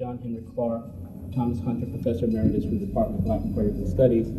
John Henrik Clarke, Thomas Hunter Professor Emeritus from the Department of Black and Puerto Studies,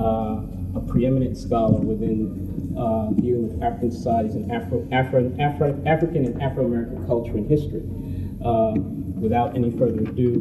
uh, a preeminent scholar within uh, dealing with African societies and Afro, Afro, Afro, African and Afro-American culture and history. Uh, without any further ado,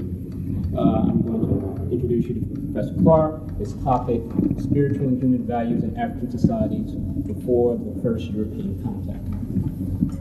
uh, I'm going to introduce you to Professor Clarke, His topic, Spiritual and Human Values in African Societies Before the First European Contact.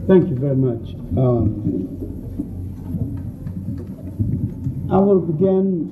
Thank you very much. Um, I will begin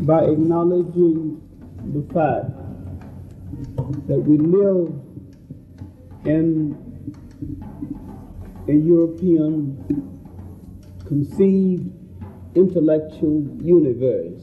by acknowledging the fact that we live in a European conceived intellectual universe.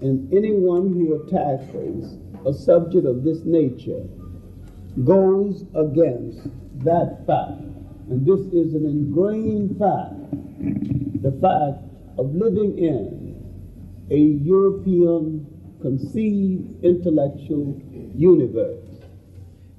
And anyone who tackles a subject of this nature goes against that fact. And this is an ingrained fact the fact of living in a European conceived intellectual universe.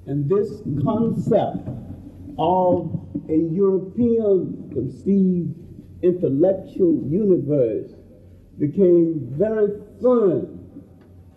And this concept of a European conceived intellectual universe became very firm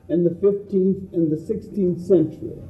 in the 15th and the 16th century.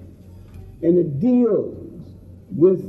And it deals with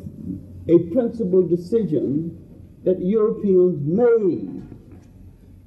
a principal decision that Europeans made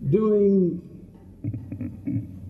during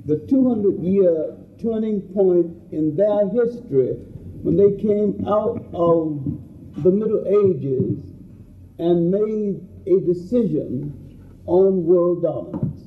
the 200 year turning point in their history when they came out of the Middle Ages and made a decision on world dominance.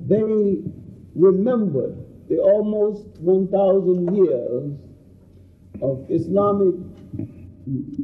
They remembered the almost 1,000 years of Islamic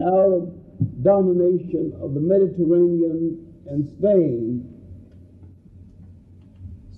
Arab domination of the Mediterranean and Spain,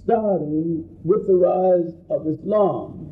starting with the rise of Islam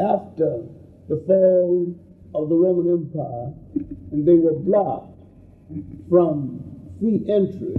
after the fall of the Roman Empire, and they were blocked from free entry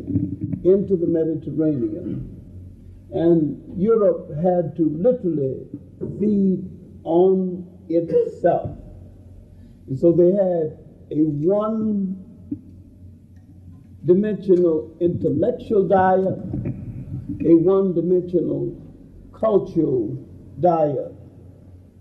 into the Mediterranean. And Europe had to literally feed on itself. And so they had a one dimensional intellectual diet, a one dimensional cultural diet.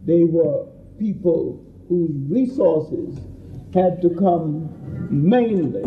They were people whose resources had to come mainly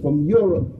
from Europe.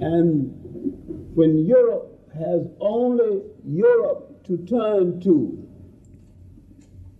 And when Europe has only Europe to turn to,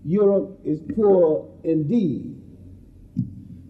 Europe is poor indeed.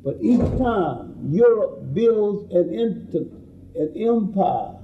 But each time Europe builds an, inter- an empire,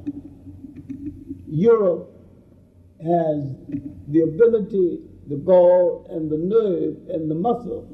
Europe has the ability, the gall, and the nerve, and the muscle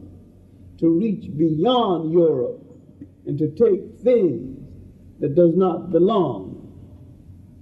to reach beyond Europe and to take things that does not belong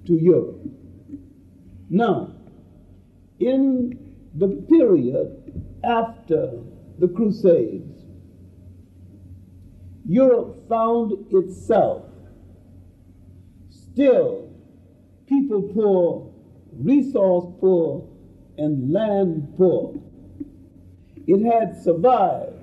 to Europe. Now, in the period after the Crusades, Europe found itself still people poor, resource poor, and land poor. It had survived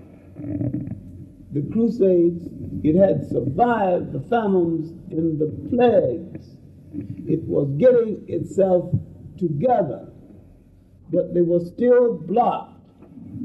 the Crusades, it had survived the famines and the plagues. It was getting itself together, but they were still blocked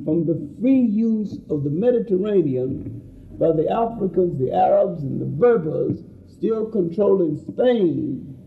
from the free use of the Mediterranean by the Africans, the Arabs, and the Berbers still controlling Spain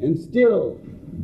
and still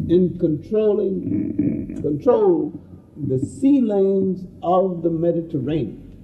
in controlling control the sea lanes of the Mediterranean.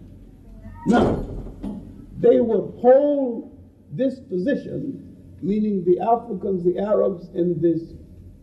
Now, they would hold this position, meaning the Africans, the Arabs, and this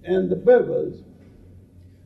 and the Berbers,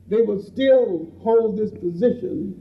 they would still hold this position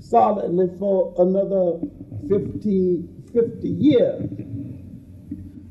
solidly for another 50, 50 years.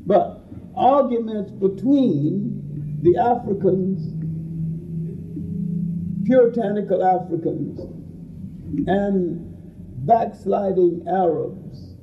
But arguments between the Africans, puritanical Africans, and backsliding Arabs,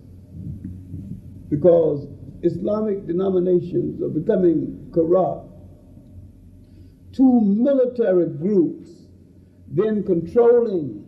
because Islamic denominations are becoming corrupt. Two military groups then controlling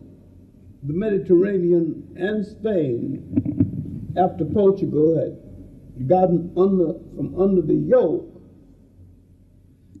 the Mediterranean and Spain after Portugal had gotten under from under the yoke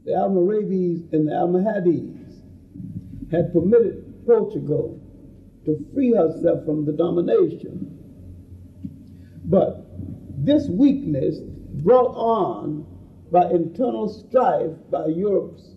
the Almoravides and the Almohades had permitted Portugal to free herself from the domination. But this weakness brought on by internal strife by Europe's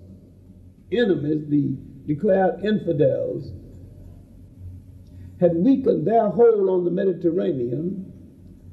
enemies, the declared infidels, had weakened their hold on the Mediterranean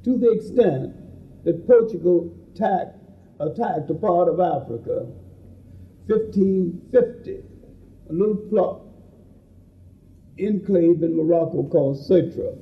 to the extent that Portugal attacked, attacked a part of Africa, 1550, a little plot enclave in Morocco called Ceuta.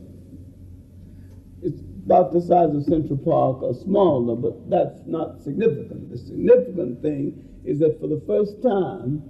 It's about the size of Central Park or smaller, but that's not significant. The significant thing is that for the first time,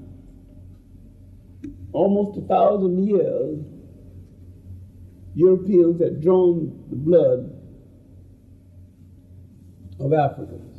almost a thousand years, Europeans had drawn the blood of Africans.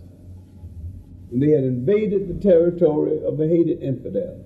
And they had invaded the territory of the hated infidels.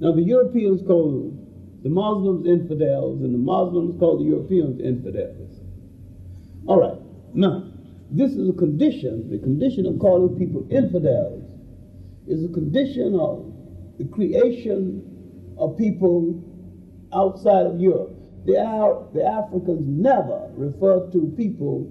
Now, the Europeans called the Muslims infidels, and the Muslims called the Europeans infidels. All right, now, this is a condition, the condition of calling people infidels is a condition of the creation of people outside of Europe. The, the Africans never referred to people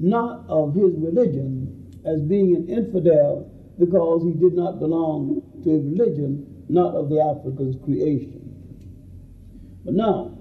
not of his religion as being an infidel because he did not belong to a religion not of the African's creation. But now,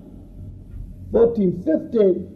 1450,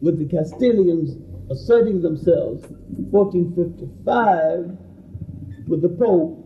with the Castilians asserting themselves, 1455, with the Pope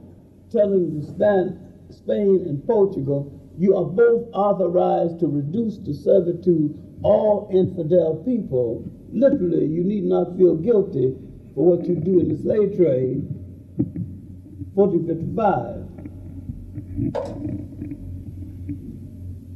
telling the Span Spain and Portugal, you are both authorized to reduce to servitude all infidel people. Literally, you need not feel guilty for what you do in the slave trade. 1455.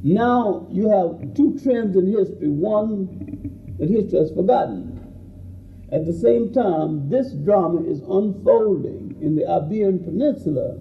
Now you have two trends in history. One that history has forgotten. At the same time, this drama is unfolding in the Iberian Peninsula.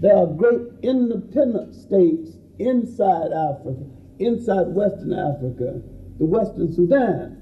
There are great independent states inside Africa, inside Western Africa, the Western Sudan.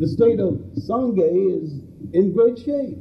The state of Songhai is in great shape.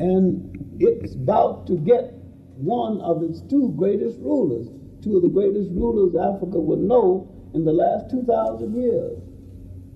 And it's about to get one of its two greatest rulers, two of the greatest rulers Africa would know in the last 2,000 years.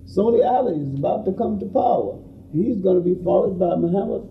Soni Ali is about to come to power. He's going to be followed by Muhammad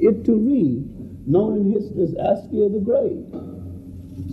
Touré, known in history as Askia the Great.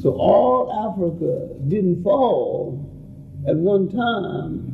So all Africa didn't fall at one time,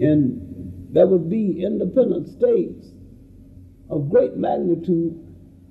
and there would be independent states of great magnitude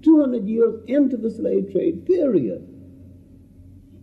200 years into the slave trade period.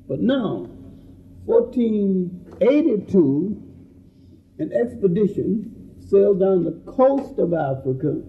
But now, 1482, an expedition sailed down the coast of Africa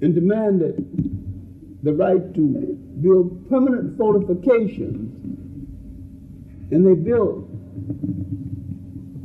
and demanded the right to build permanent fortifications. And they built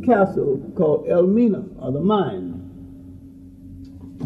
castle called Elmina, or the mine.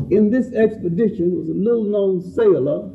In this expedition was a little known sailor,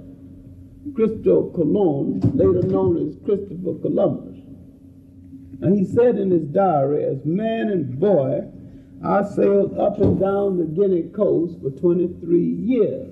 Christo Colon, later known as Christopher Columbus. And he said in his diary, as man and boy, I sailed up and down the Guinea coast for 23 years.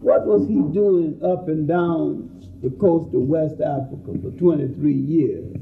What was he doing up and down the coast of West Africa for 23 years?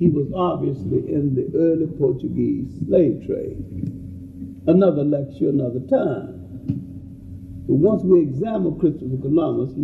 He was obviously in the early Portuguese slave trade another lecture another time. But once we examine Christopher Columbus,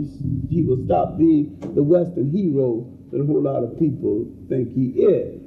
he, will stop being the Western hero that a whole lot of people think he is.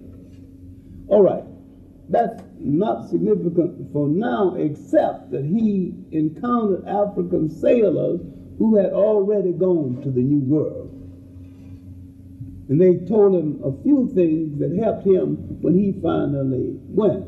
All right, that's not significant for now, except that he encountered African sailors who had already gone to the New World. And they told him a few things that helped him when he finally went.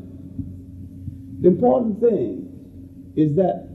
The important thing is that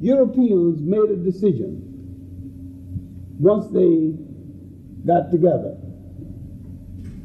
Europeans made a decision once they got together.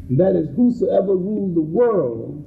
And that is, whosoever ruled the world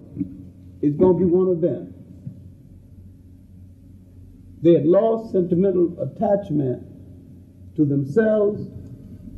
is going to be one of them. They had lost sentimental attachment to themselves,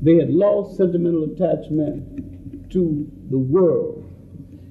they had lost sentimental attachment to the world,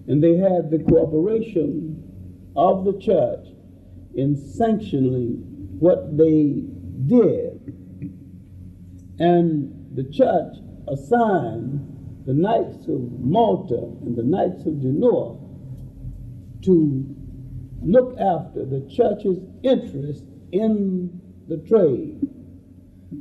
and they had the cooperation of the church in sanctioning what they did. And the church assigned the Knights of Malta and the Knights of Genoa to look after the church's interest in the trade.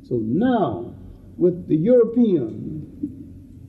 So now, with the Europeans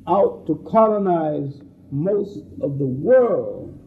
out to colonize most of the world,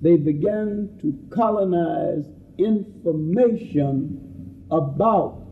they began to colonize information about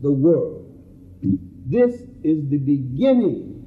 the world. This is the beginning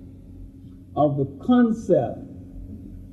of the concept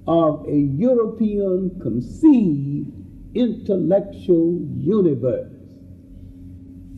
of a European conceived intellectual universe.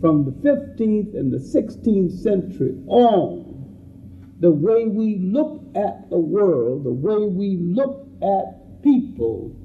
From the 15th and the 16th century on, the way we look at the world, the way we look at people,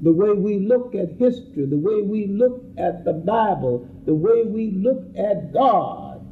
the way we look at history, the way we look at the Bible, the way we look at God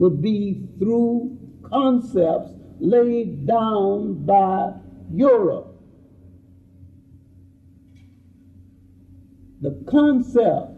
would be through concepts laid down by Europe. The concept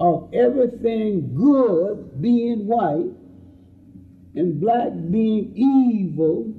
of everything good being white and black being evil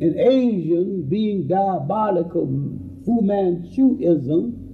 and Asian being diabolical, Fu Manchuism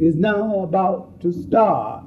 is now about to start.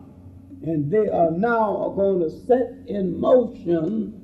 And they are now going to set in motion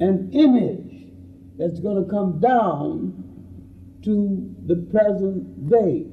an image that's going to come down to the present day.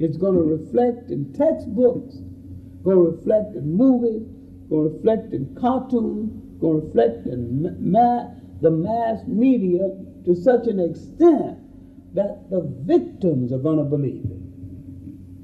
It's going to reflect in textbooks, going to reflect in movies, going to reflect in cartoons, going to reflect in ma- the mass media to such an extent that the victims are going to believe it.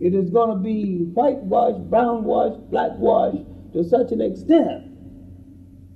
It is going to be whitewashed, brownwashed, blackwashed to such an extent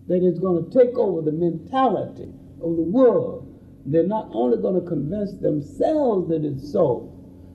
that it's going to take over the mentality of the world. They're not only going to convince themselves that it's so,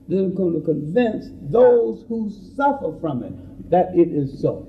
they're going to convince those who suffer from it that it is so.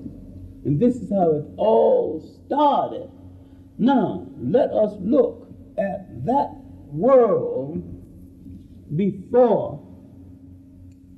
And this is how it all started. Now, let us look at that world before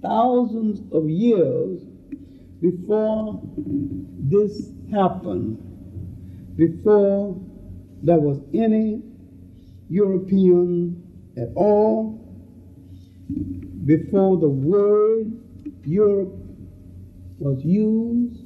thousands of years before this happened, before there was any European at all, before the word Europe was used.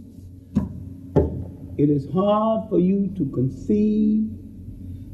It is hard for you to conceive,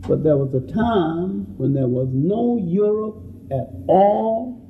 but there was a time when there was no Europe at all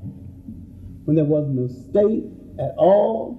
when there was no state at all,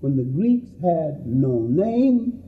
when the Greeks had no name,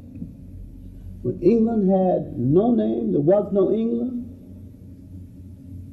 when England had no name, there was no England,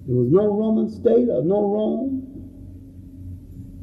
there was no Roman state or no Rome,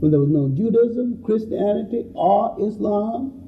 when there was no Judaism, Christianity, or Islam.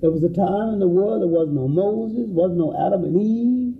There was a time in the world there was no Moses, was no Adam and Eve.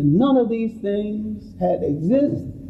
And none of these things had existed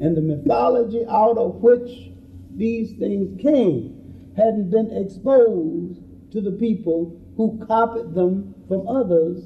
and the mythology out of which these things came hadn't been exposed to the people who copied them from others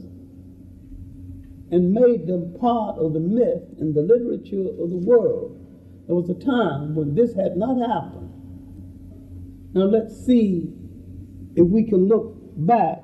and made them part of the myth and the literature of the world. There was a time when this had not happened. Now let's see if we can look back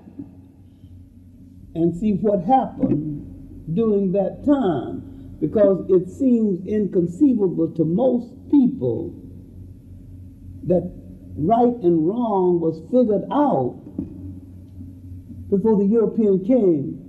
and see what happened during that time because it seems inconceivable to most people that right and wrong was figured out before the European came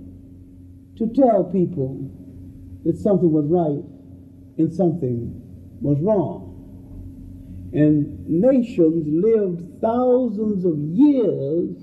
to tell people that something was right and something was wrong. And nations lived thousands of years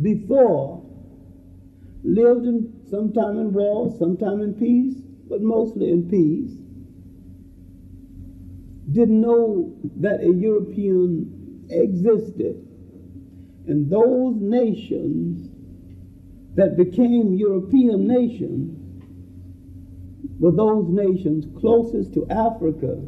before, lived in sometime in war, sometime in peace, but mostly in peace, didn't know that a European existed. And those nations that became European nations were those nations closest to Africa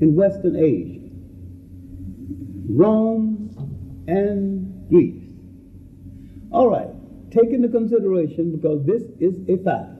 and Western Asia Rome and Greece. All right, take into consideration because this is a fact.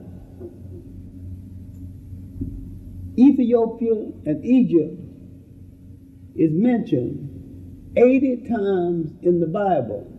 Ethiopia and Egypt is mentioned 80 times in the Bible.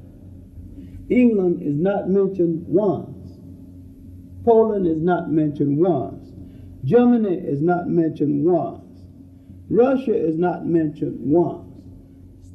England is not mentioned once. Poland is not mentioned once. Germany is not mentioned once. Russia is not mentioned once.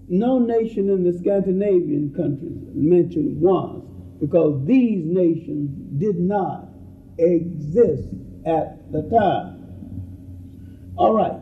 No nation in the Scandinavian countries mentioned once because these nations did not exist at the time. All right.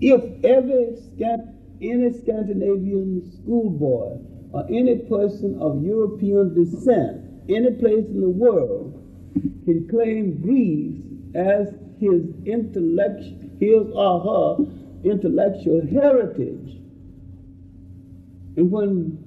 If every any Scandinavian schoolboy or any person of European descent, any place in the world, can claim Greece as his intellect, his or her intellectual heritage, and when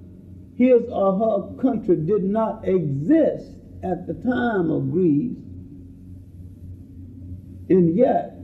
his or her country did not exist at the time of Greece, and yet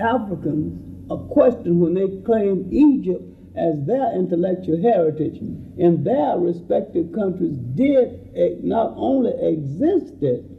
Africans are questioned when they claim Egypt as their intellectual heritage, and their respective countries did eh, not only existed,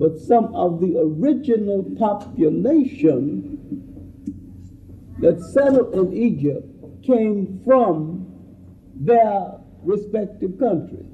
but some of the original population that settled in Egypt came from their respective countries.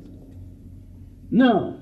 Now,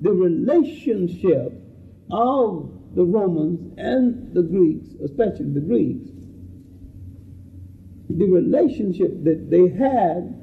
the relationship of the Romans and the Greeks, especially the Greeks, the relationship that they had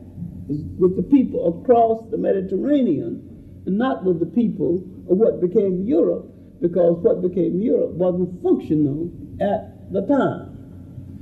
with the people across the Mediterranean and not with the people what became Europe, because what became Europe wasn't functional at the time.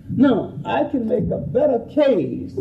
Now, I can make a better case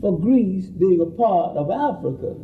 for Greece being a part of Africa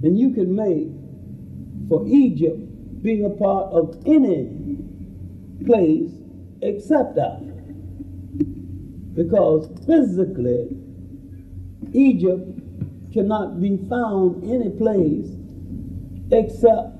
than you can make for Egypt being a part of any place except Africa. Because physically, Egypt cannot be found any place except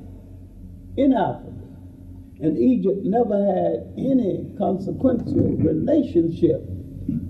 in Africa. And Egypt never had any consequential relationship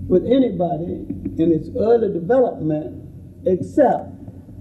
with anybody in its early development except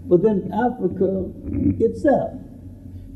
within Africa itself.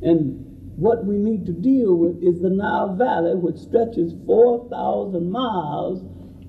And what we need to deal with is the Nile Valley, which stretches 4,000 miles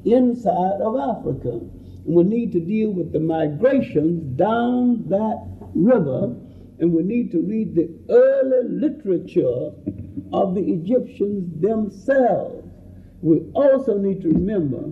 inside of Africa. And we need to deal with the migrations down that river, and we need to read the early literature of the Egyptians themselves. We also need to remember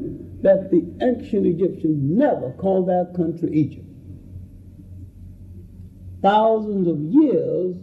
that the ancient Egyptians never called their country Egypt. Thousands of years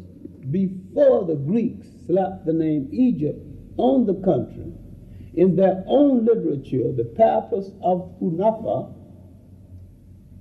before the Greeks slapped the name Egypt on the country, in their own literature, the Papyrus of Hunefer,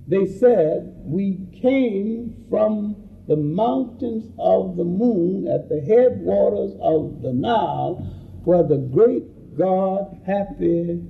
they said, We came from the mountains of the moon at the headwaters of the Nile, where the great God Hapi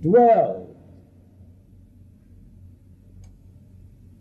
dwells.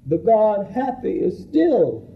The God Hapi is still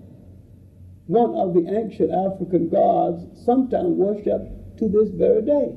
one of the ancient African gods, sometimes worshipped to this very day.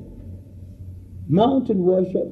Mountain worship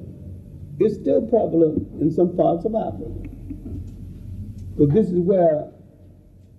is still prevalent in some parts of Africa. But this is where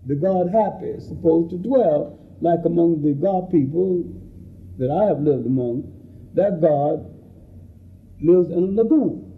the god Hapi is supposed to dwell, like among the god people that I have lived among. That god lives in a lagoon.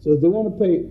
So if they want to pay,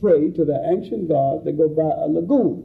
pray to the ancient god, they go by a lagoon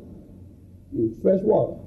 in fresh water.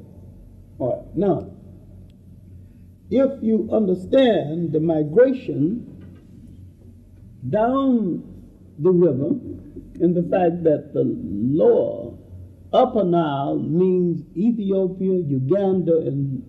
All right, now, if you understand the migration down the river and the fact that the lower upper Nile means Ethiopia, Uganda, and,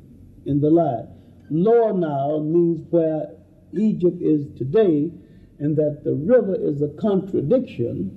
and the like. Lower Nile means where Egypt is today, and that the river is a contradiction,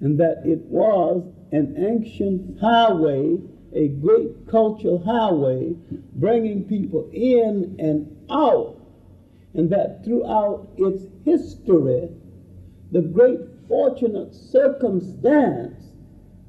and that it was an ancient highway a great cultural highway bringing people in and out, and that throughout its history, the great fortunate circumstance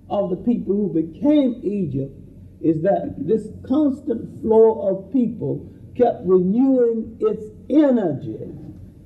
of the people who became Egypt is that this constant flow of people kept renewing its energy,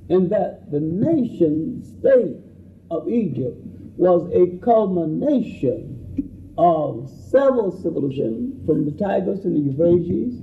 and that the nation state of Egypt was a culmination of several civilizations from the Tigris and the Euphrates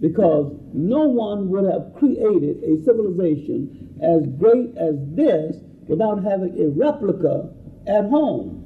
because no one would have created a civilization as great as this without having a replica at home.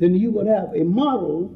Then you would have a model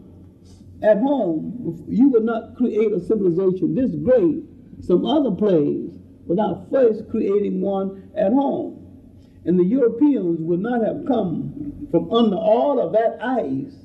at home. You would not create a civilization this great some other place without first creating one at home. And the Europeans would not have come from under all of that ice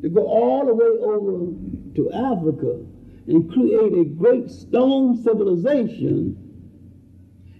to go all the way over to Africa and create a great stone civilization,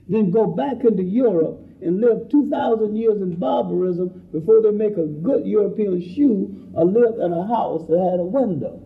then go back into Europe and live 2,000 years in barbarism before they make a good European shoe or live in a house that had a window.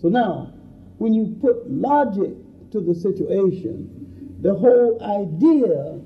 So now, when you put logic to the situation, the whole idea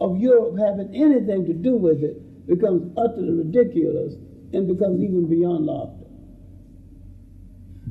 of Europe having anything to do with it becomes utterly ridiculous and becomes even beyond laughter.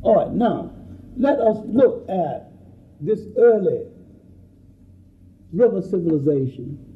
All right, now let us look at this early river civilization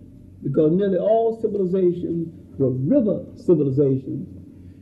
because nearly all civilizations were river civilizations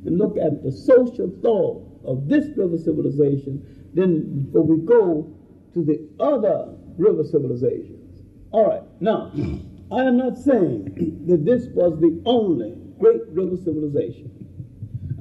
and look at the social thought of this river civilization then before we go to the other river civilizations. All right, now I am not saying that this was the only great river civilization.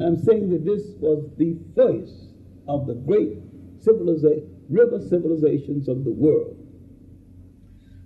I'm saying that this was the first of the great civiliza- river civilizations of the world.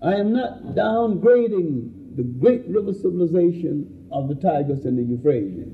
I am not downgrading the great river civilization of the Tigris and the Euphrates.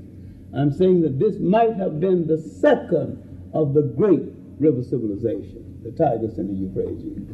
I'm saying that this might have been the second of the great river civilization, the Tigris and the Euphrates.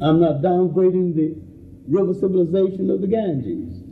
I'm not downgrading the river civilization of the Ganges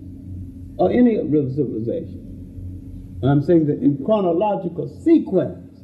or any river civilization. I'm saying that in chronological sequence,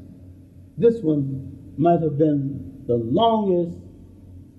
this one might have been the longest,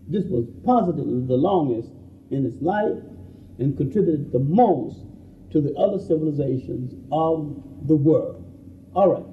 this was positively the longest in its life and contributed the most to the other civilizations of the world. All right.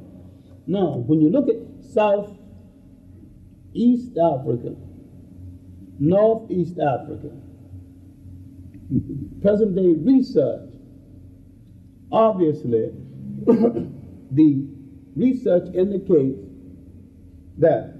Now, when you look at South East Africa, Northeast Africa, present day research, obviously, the research indicates that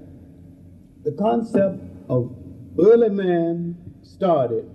the concept of early man started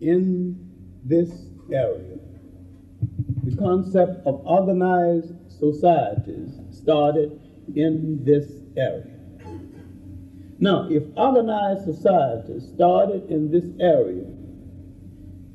in this area. The concept of organized societies started in this area. Now, if organized societies started in this area,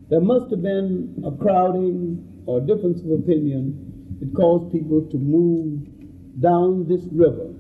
there must have been a crowding or difference of opinion that caused people to move down this river,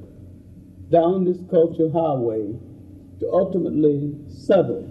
down this culture highway, to ultimately settle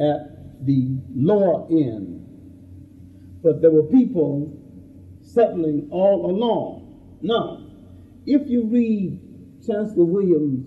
at the lower end. But there were people settling all along. Now, if you read Chancellor Williams'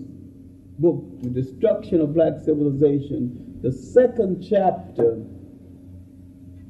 book, The Destruction of Black Civilization, the second chapter,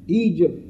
Egypt,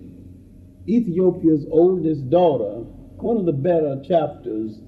Ethiopia's oldest daughter, one of the better chapters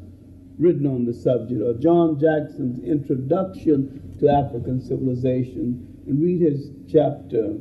written on the subject, or John Jackson's Introduction to African Civilization, and read his chapter,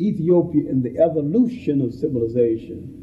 Ethiopia and the Evolution of Civilization.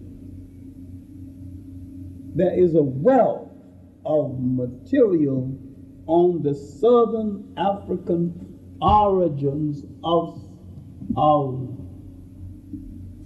There is a wealth of material on the southern African origins of, of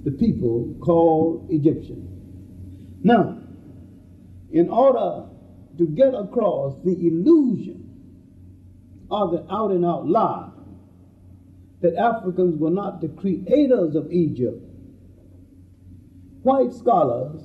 the people called Egyptian. Now, in order to get across the illusion of the out and out lie that Africans were not the creators of Egypt, white scholars,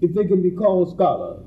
if they can be called scholars,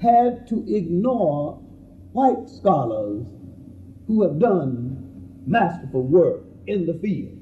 had to ignore white scholars who have done masterful work in the field.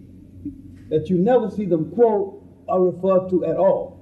That you never see them quote or refer to at all.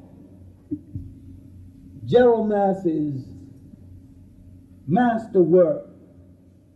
Gerald Massey's masterwork,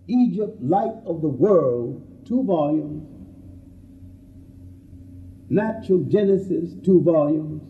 Egypt, Light of the World, two volumes. Natural Genesis, two volumes.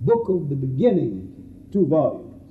Book of the Beginning, two volumes.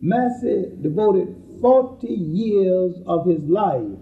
Massey devoted 40 years of his life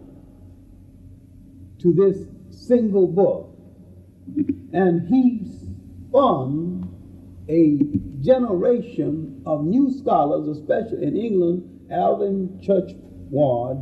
to this single book. And he spun a generation of new scholars, especially in England Albert Churchward,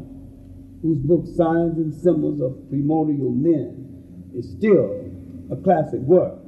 whose book Signs and Symbols of Primordial Men is still a classic work.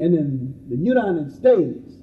And in the United States,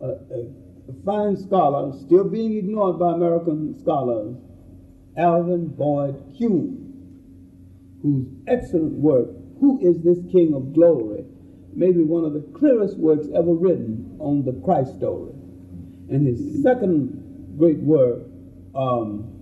a, a, a fine scholar, still being ignored by American scholars, Alvin Boyd Kuhn, whose excellent work, Who is This King of Glory, may be one of the clearest works ever written on the Christ story. And his second great work, um,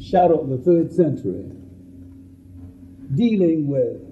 Shadow of the Third Century, dealing with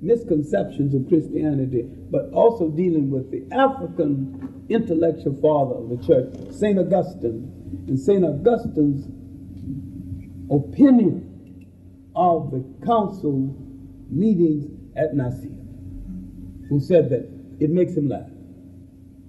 misconceptions of Christianity, but also dealing with the African intellectual father of the church, St. Augustine, and St. Augustine's opinion of the council meetings at Nicaea, who said that it makes him laugh.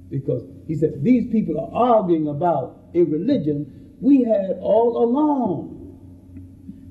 Because he said, these people are arguing about a religion we had all along.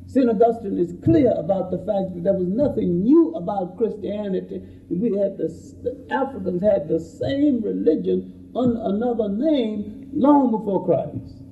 St. Augustine is clear about the fact that there was nothing new about Christianity. We had the, Africans had the same religion under another name long before Christ.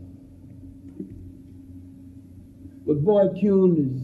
But Boyd Kuhn is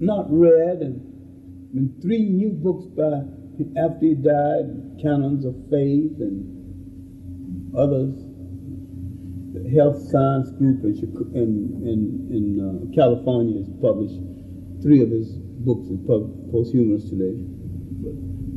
not read, and, and three new books by after he died, Canons of Faith and others. The Health Science Group in, in, in, in uh, California has published three of his books in posthumous today. But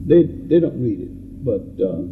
they, they don't read it. But uh,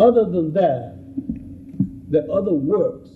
other than that, are other works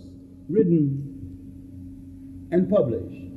written and published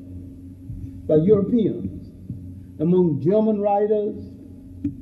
by Europeans among German writers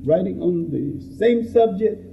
writing on the same subject,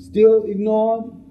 still ignored.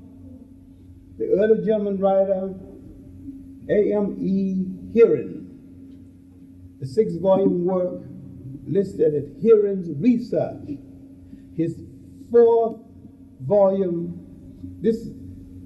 The early German writer A.M.E. Heeren, the six volume work listed as Heeren's Research, his fourth volume. This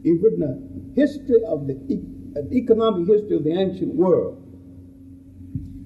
he written a history of the an economic history of the ancient world.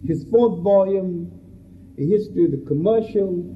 His fourth volume, A History of the Commercial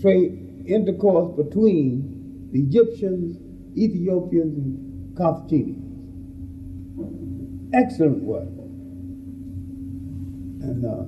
Trade Intercourse between the Egyptians, Ethiopians, and Carthaginians. Excellent work. And uh,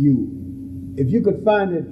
you, if you could find it,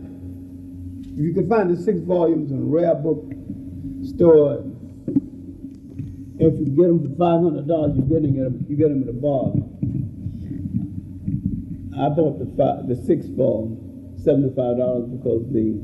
if you could find the six volumes in a rare book store if you get them for five hundred dollars, you're getting them. You get them at a bargain. I bought the five, the six for seventy-five dollars because the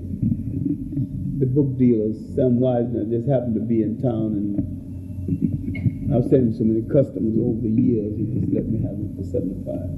the book dealer Sam Wisener just happened to be in town, and I was him so many customers over the years. He just let me have them for seventy-five.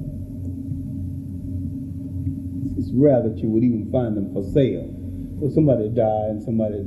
It's rare that you would even find them for sale. Or somebody died and somebody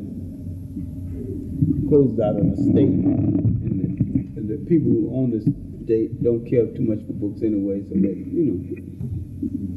closed out an estate the and the people who own this they don't care too much for books anyway, so they, you know,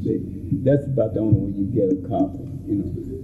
they, that's about the only way you get a copy, you know.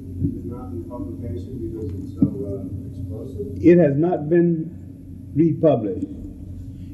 So uh? It has not been republished.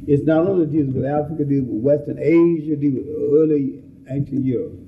It's not only deals with Africa, deals with Western Asia, deals with early ancient Europe.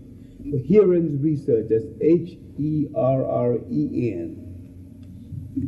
Heeren's research, that's H E R R E N.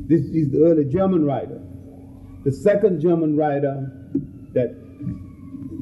This is the early German writer. The second German writer that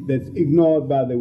that's ignored by the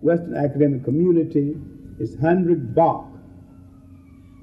Western academic community is Heinrich Barth.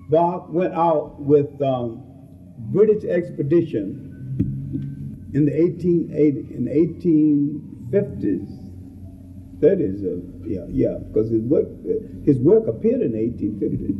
Barth went out with um, British expedition in the 1880 in 1850s, 30s, uh, yeah, yeah, because his work his work appeared in 1850.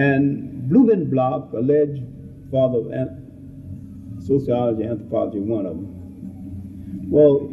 And Blumenbach, alleged father of sociology, anthropology, one of them well,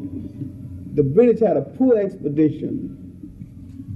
the British had a poor expedition.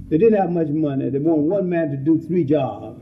They didn't have much money. They wanted one man to do three jobs.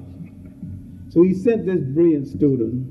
So he sent this brilliant student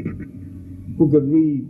who could read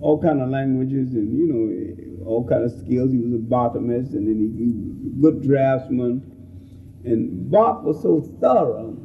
all kind of languages and, you know, all kind of skills. He was a botanist and then he, he was a good draftsman. And Barth was so thorough.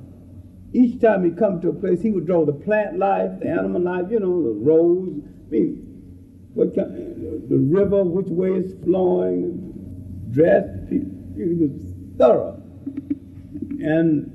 Each time he come to a place, he would draw the plant life, the animal life, you know, the rose. I mean, what kind, the river, which way it's flowing, dress. He, he was thorough. And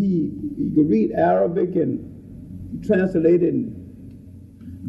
he, could read Arabic and translate and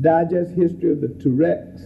digest history of the Tuaregs,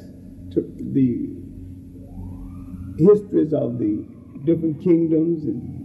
Tu- the histories of the different kingdoms and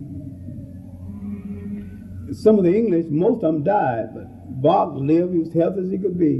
some of the English, most of them died, but Barth lived. He was healthy as he could be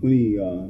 when he uh,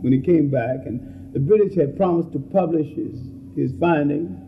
when he came back. And the British had promised to publish his his findings.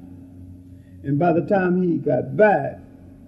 And by the time he got back,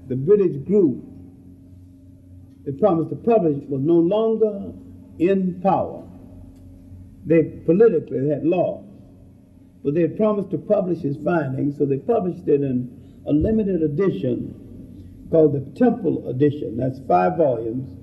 the British group that promised to publish was no longer in power. They politically had lost, but they had promised to publish his findings, so they published it in a limited edition called the Temple Edition. That's five volumes.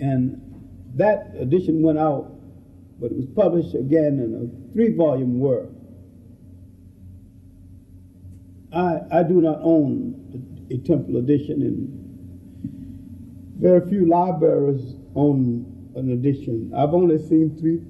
And that edition went out, but it was published again in a three volume work. I, I do not own a, a Temple Edition, and very few libraries own an edition. I've only seen three,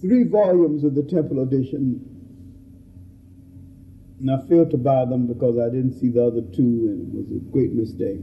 three volumes of the Temple Edition and I failed to buy them because I didn't see the other two, and it was a great mistake.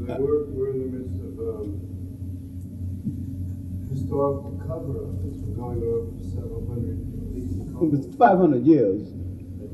So we're, we're in the midst of, um, historical cover of this, we're going over several hundred, at least a It was 500 years.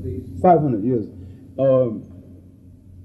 At least. 500 years. Um,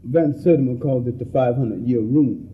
Van Sertima called it the 500 year room.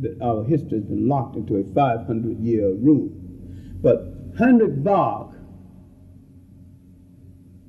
That our history has been locked into a 500 year room. But Heinrich Barth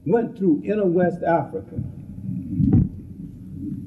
went through inner West Africa,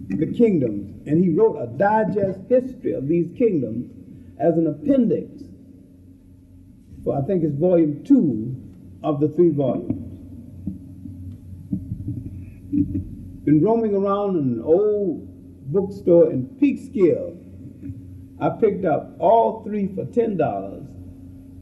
the kingdoms, and he wrote a digest history of these kingdoms as an appendix for I think it's volume two of the three volumes. Been roaming around an old bookstore in Peekskill. I picked up all three for ten dollars.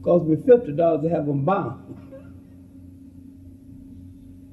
Cost me fifty dollars to have them bound.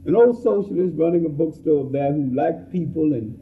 An old socialist running a bookstore there who liked people and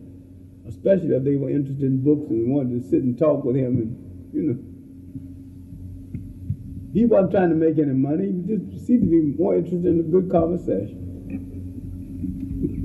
especially if they were interested in books and wanted to sit and talk with him and you know. He wasn't trying to make any money, he just seemed to be more interested in a good conversation.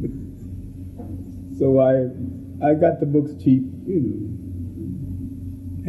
so I I got the books cheap, you know.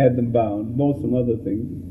Had them bound, bought some other things.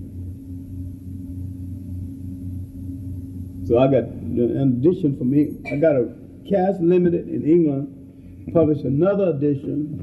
So I got, in addition for me, I got a Cass Limited in England, published another edition,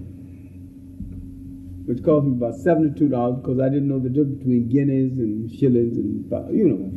which cost me about seventy-two dollars because I didn't know the difference between guineas and shillings and you know.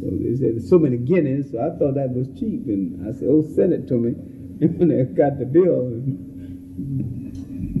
So they said so many guineas, so I thought that was cheap, and I said, "Oh, send it to me." And when they got the bill,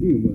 you know,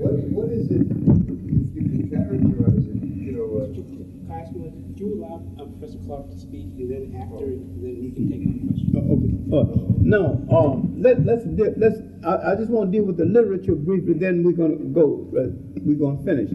What, what is it, if you can characterize it, you know, uh, Can ask you, one? you allow uh, Professor Clarke to speak, and then after, then you can take my question? Oh, okay. Uh, no, um, let, let's, let's, I, I just want to deal with the literature briefly, then we're gonna go, right? we're gonna finish.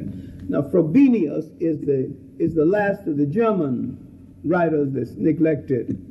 Now, Frobenius is the, is the last of the German writers that's neglected.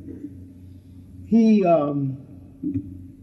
He, um,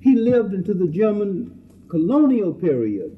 he lived into the German colonial period.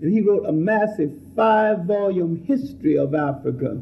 And he wrote a massive five volume history of Africa,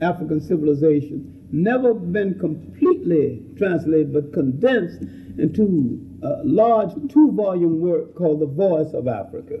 African civilization. Never been completely translated, but condensed into a large two volume work called The Voice of Africa.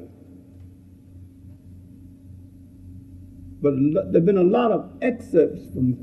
But there have been a lot of excerpts from,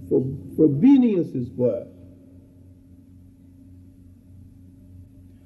Frobenius's work.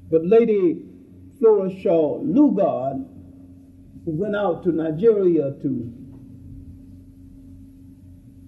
But Lady Flora Shaw Lugard, went out to Nigeria to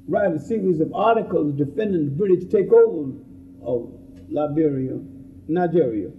write a series of articles defending the British takeover of Liberia, Nigeria,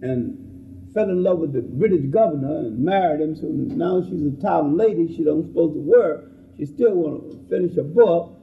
and fell in love with the British governor and married him. So now she's a town lady. She don't supposed to work. She still want to finish her book,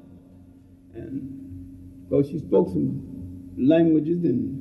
and so she spoke some languages and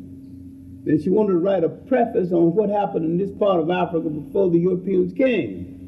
then she wanted to write a preface on what happened in this part of Africa before the Europeans came.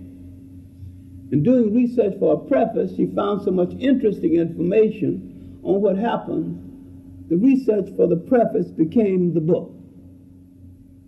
In doing research for a preface, she found so much interesting information on what happened. The research for the preface became the book.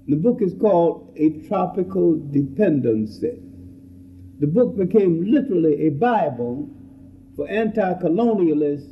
The book is called A Tropical Dependency. The book became literally a Bible for anti colonialist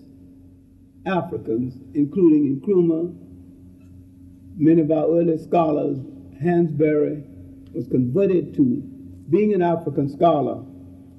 Africans, including Nkrumah, many of our early scholars, Hansberry, was converted to being an African scholar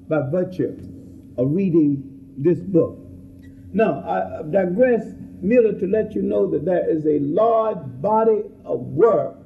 by virtue of reading this book. Now, I digress merely to let you know that there is a large body of work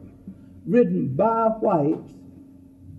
written by whites,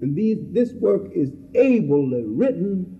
and these, this work is ably written,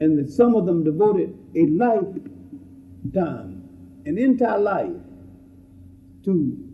and that some of them devoted a lifetime, an entire life, to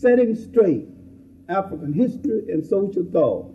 setting straight African history and social thought.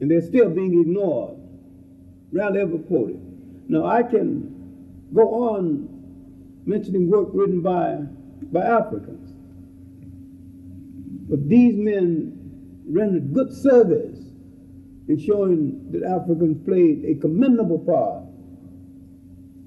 And they're still being ignored, rarely ever quoted. Now, I can go on mentioning work written by, by Africans. But these men rendered good service in showing that Africans played a commendable part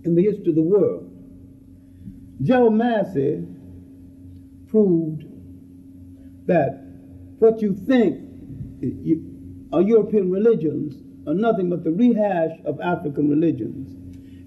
in the history of the world. Joe Massey proved that what you think you, are European religions are nothing but the rehash of African religions.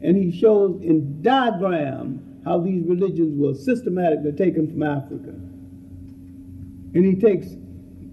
And he shows in diagram how these religions were systematically taken from Africa. And he takes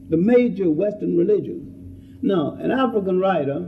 the major Western religions. Now, an African writer,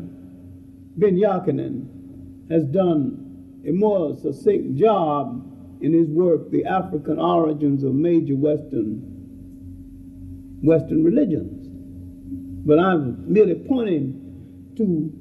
Ben Jochannan, has done a more succinct job in his work, The African Origins of Major Western Western Religions. But I'm merely pointing to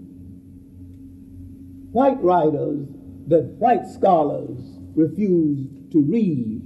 white writers that white scholars refuse to read.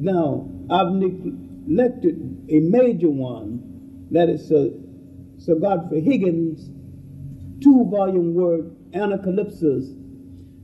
Now, I've neglected a major one, that is Sir, Sir Godfrey Higgins' two volume work, Anacalypsis,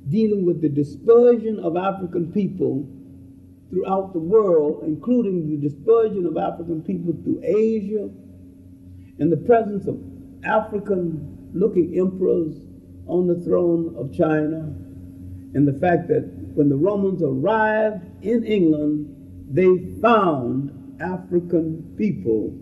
dealing with the dispersion of African people throughout the world, including the dispersion of African people through Asia and the presence of African looking emperors on the throne of China, and the fact that when the Romans arrived in England, they found African people.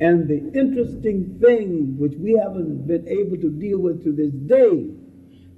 And the interesting thing, which we haven't been able to deal with to this day,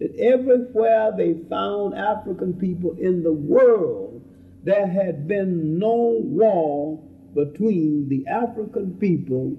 that everywhere they found African people in the world, there had been no war between the African people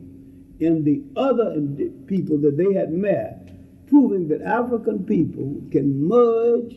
and the other people that they had met, proving that African people can merge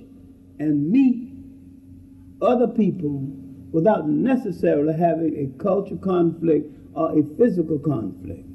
and meet other people without necessarily having a culture conflict or a physical conflict,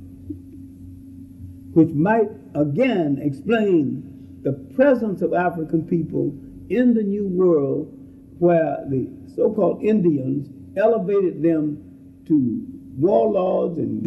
which might again explain the presence of African people in the New World where the so called Indians elevated them to warlords and,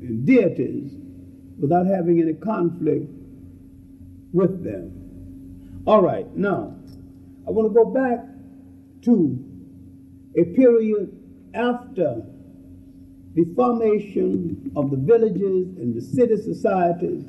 and deities without having any conflict with them. All right, now I want to go back to a period after the formation of the villages and the city societies,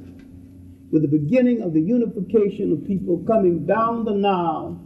with the beginning of the unification of people coming down the Nile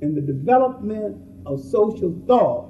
and the development of social thought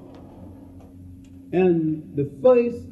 and the first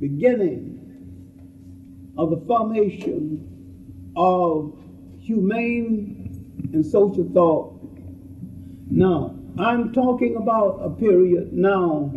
beginning of the formation of humane and social thought. Now, I'm talking about a period now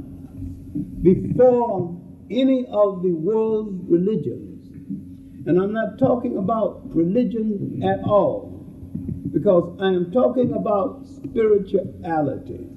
before any of the world's religions. And I'm not talking about religion at all, because I am talking about spirituality.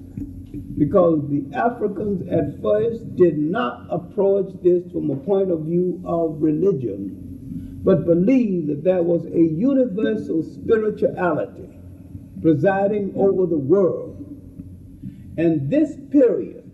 Because the Africans at first did not approach this from a point of view of religion, but believed that there was a universal spirituality presiding over the world. And this period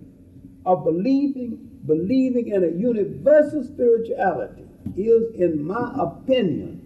of believing believing in a universal spirituality is, in my opinion,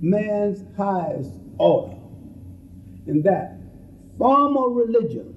man's highest order. And that formal religions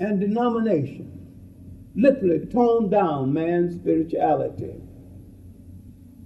and denominations literally toned down man's spirituality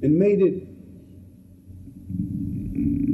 and made it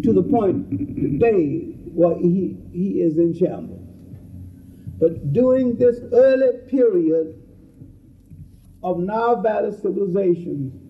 to the point today where he, he is in shambles. But during this early period of Nile Valley civilization,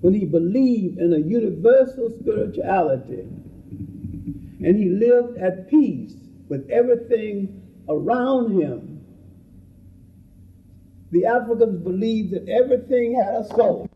when he believed in a universal spirituality and he lived at peace with everything around him, the Africans believed that everything had a soul.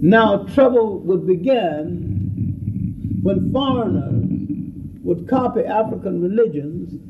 Now, trouble would begin when foreigners would copy African religions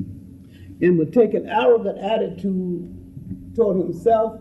and would take an arrogant attitude toward himself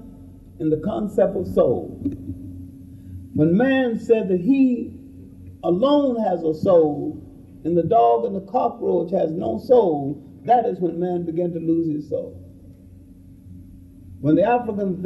and the concept of soul. When man said that he alone has a soul and the dog and the cockroach has no soul, that is when man began to lose his soul. When the Africans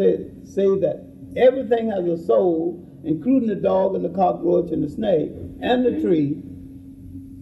say that everything has a soul, including the dog and the cockroach and the snake and the tree,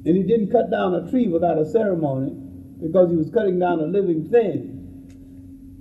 and he didn't cut down a tree without a ceremony because he was cutting down a living thing.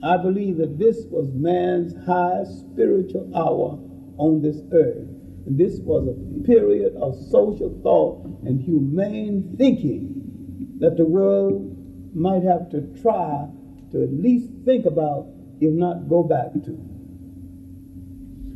I believe that this was man's highest spiritual hour on this earth. And this was a period of social thought and humane thinking that the world might have to try to at least think about, if not go back to.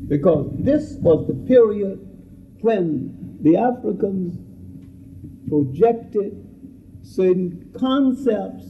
Because this was the period when the Africans projected certain concepts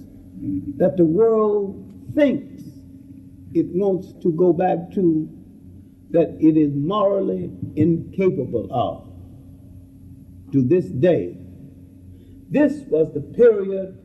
that the world thinks it wants to go back to that it is morally incapable of to this day. This was the period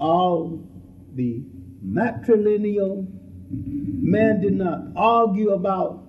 of the matrilineal. Man did not argue about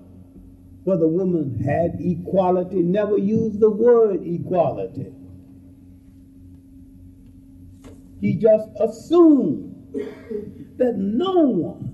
whether woman had equality, never used the word equality. He just assumed that no one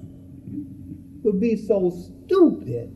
would be so stupid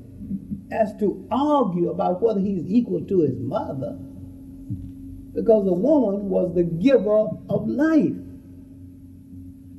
as to argue about whether he's equal to his mother because a woman was the giver of life.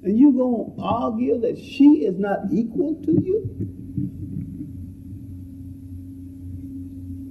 And you going to argue that she is not equal to you?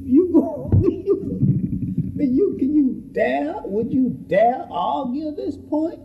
You go, you, can you dare, would you dare argue this point?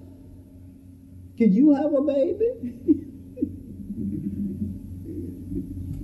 Can you have a baby?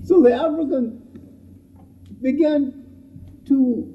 so the African began to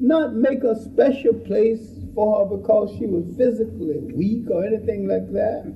not make a special place for her because she was physically weak or anything like that,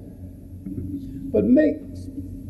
but make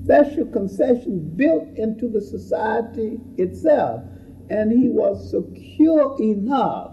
special concessions built into the society itself. And he was secure enough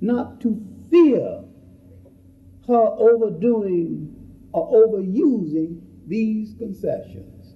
not to fear her overdoing or overusing these concessions.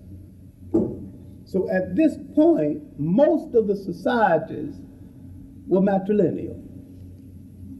So at this point, most of the societies were matrilineal.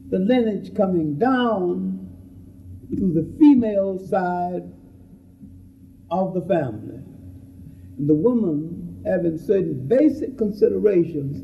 The lineage coming down to the female side of the family. And the woman having certain basic considerations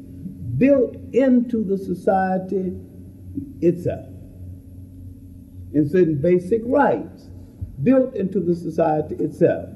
built into the society itself and certain basic rights built into the society itself.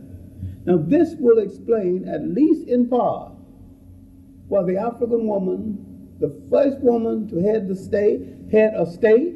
Now, this will explain, at least in part, why the African woman, the first woman to head the state, head a state,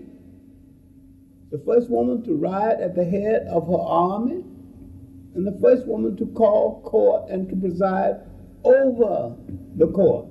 the first woman to ride at the head of her army, and the first woman to call court and to preside over the court.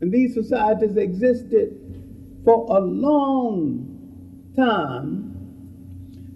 And these societies existed for a long time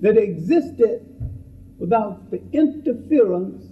that existed without the interference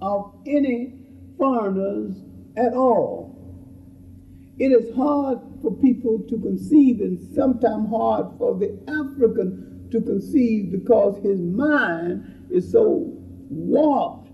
of any foreigners at all. It is hard for people to conceive, and sometimes hard for the African to conceive because his mind is so warped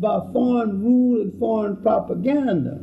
by foreign rule and foreign propaganda.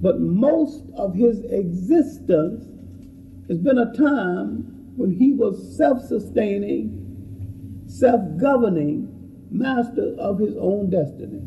But most of his existence has been a time when he was self sustaining, self governing master of his own destiny.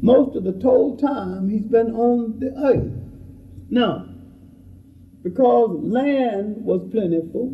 Most of the total time he's been on the earth. Now, because land was plentiful,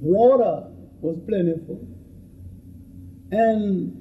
water was plentiful, and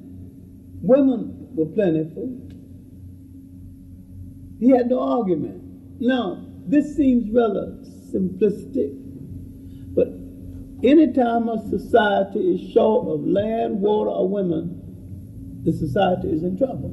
women were plentiful, he had no argument. Now, this seems rather simplistic, but anytime a society is short of land, water, or women, the society is in trouble.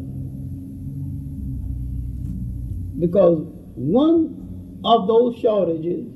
Because one of those shortages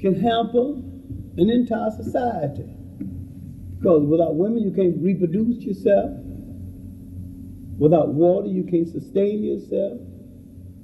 can hamper an entire society. Because without women, you can't reproduce yourself. Without water, you can't sustain yourself.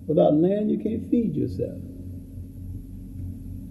Without land, you can't feed yourself.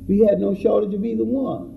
We had no shortage of either one.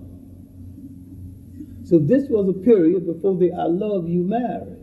So this was a period before the I love you marriage.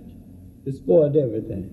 Spoiled everything.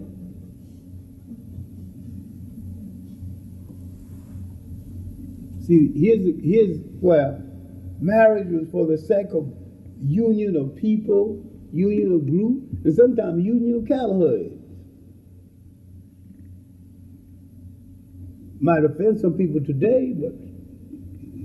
See, here's, here's where marriage was for the sake of union of people, union of group, and sometimes union of cattle Might offend some people today, but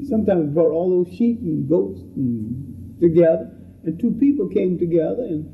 sometimes brought all those sheep and goats and together, and two people came together and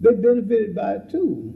they benefited by it too.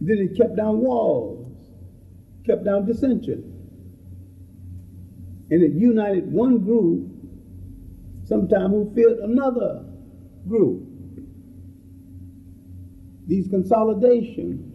Then it kept down walls, kept down dissension. And it united one group, sometime who feared another group. These consolidations.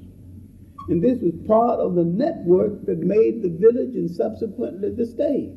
And this was part of the network that made the village and subsequently the state.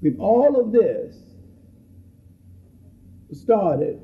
When all of this started,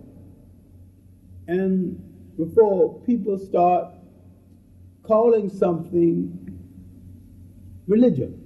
and before people start calling something religion,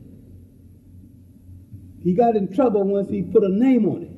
he got in trouble once he put a name on it.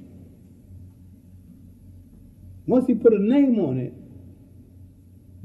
Once he put a name on it,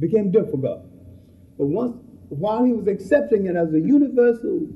became difficult. But once, while he was accepting it as a universal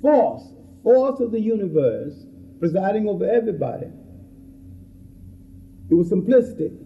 force, force of the universe, presiding over everybody, it was simplistic.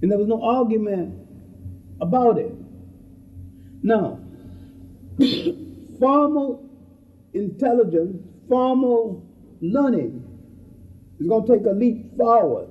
And there was no argument about it. Now, formal intelligence, formal learning is going to take a leap forward,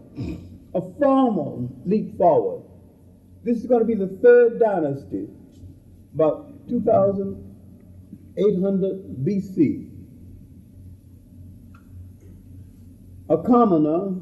a formal leap forward. This is going to be the third dynasty, about 2800 BC. A commoner,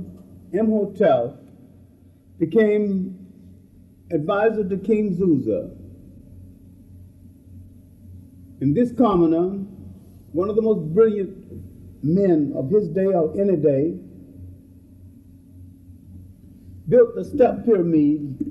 Imhotep, became advisor to King Zoser. And this commoner, one of the most brilliant men of his day or any day, built the step pyramid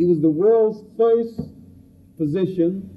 He was the world's first physician.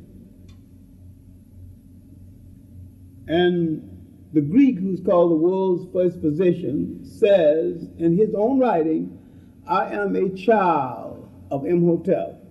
And the Greek, who's called the world's first physician, says in his own writing, I am a child of Imhotep.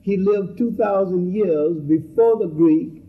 He lived 2,000 years before the Greek,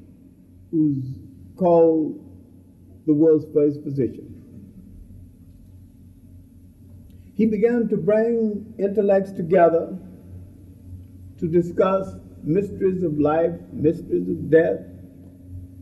who's called the world's first physician. He began to bring intellects together to discuss mysteries of life, mysteries of death,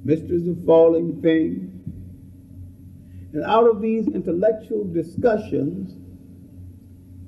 mysteries of falling things. And out of these intellectual discussions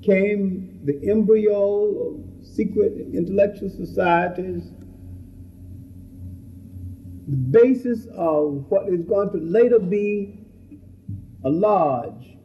came the embryo of secret intellectual societies, the basis of what is going to later be a lodge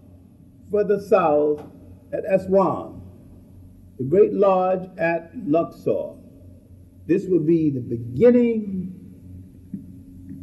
further south at Aswan the great lodge at Luxor. This will be the beginning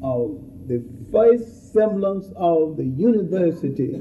of the first semblance of the university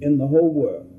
in the whole world.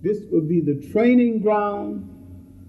This will be the training ground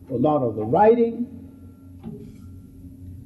for a lot of the writing,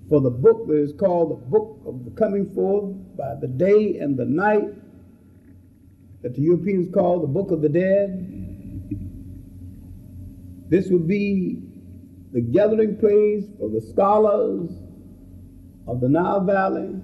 for the book that is called the Book of the Coming Forth by the Day and the Night, that the Europeans call the Book of the Dead. This would be the gathering place for the scholars of the Nile Valley.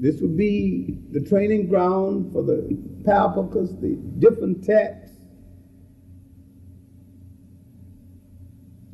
This would be the training ground for the Palpicus, the different texts.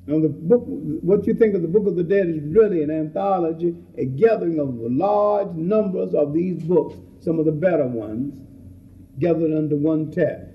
Now, the book, what you think of the Book of the Dead is really an anthology, a gathering of large numbers of these books, some of the better ones, gathered under one text.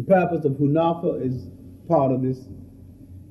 The Papyrus of Hunefer is part of this,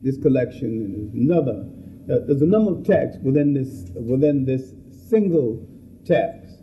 this collection, and there's another. Uh, there's a number of texts within this, within this single text.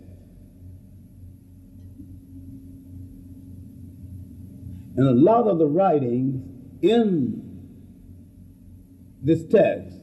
And a lot of the writings in this text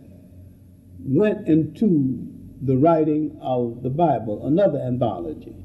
went into the writing of the Bible, another anthology.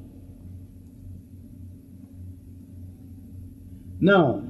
Now,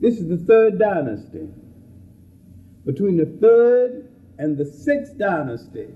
this is the third dynasty. Between the third and the sixth dynasty,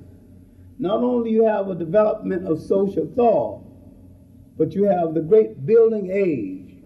not only you have a development of social thought, but you have the great building age.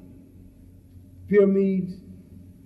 Pyramids,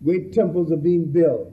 great temples are being built.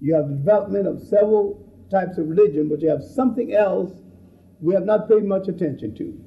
You have the development of several types of religion, but you have something else we have not paid much attention to.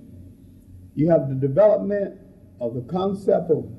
You have the development of the concept of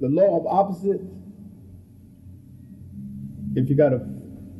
the law of opposites. If you got a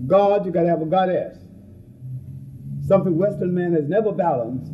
God, you got to have a goddess. Something Western man has never balanced.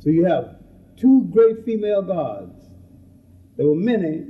So you have two great female gods. There were many.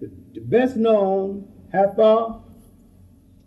The, best known, Hathor,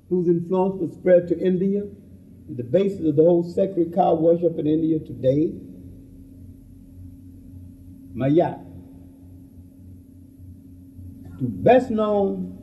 whose influence was spread to India, the basis of the whole sacred cow worship in India today. Maat, the best known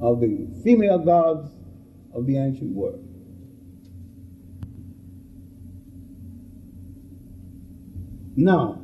of the female gods of the ancient world. Now,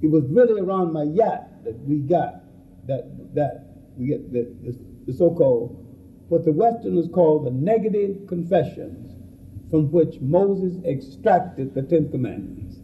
it was really around Maat that we got that that we get the, the, the so-called what the Westerners call the negative confessions from which Moses extracted the Ten Commandments.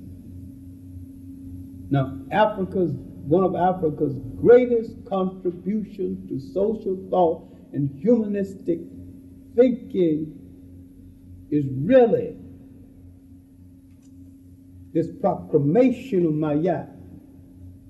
Now, Africa's one of Africa's greatest contributions to social thought and humanistic thinking is really this proclamation of Maat,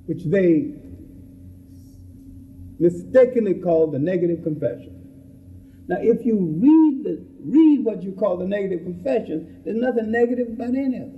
which they mistakenly call the negative confession. Now, if you read the, read what you call the negative confession, there's nothing negative about any of it.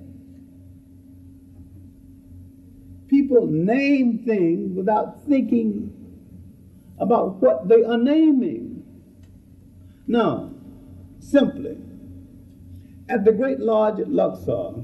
People name things without thinking about what they are naming. Now, simply, at the Great Lodge at Luxor,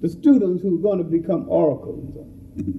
the students who are going to become oracles,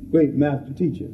great master teachers,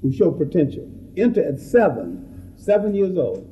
who show potential, enter at seven, seven years old.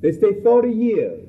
They stay 40 years.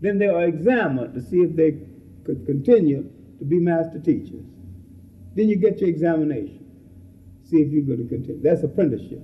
Then they are examined to see if they could continue to be master teachers. Then you get your examination. See if you're going to continue. That's apprenticeship.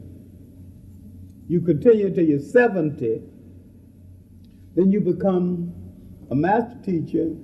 You continue until you're 70, then you become a master teacher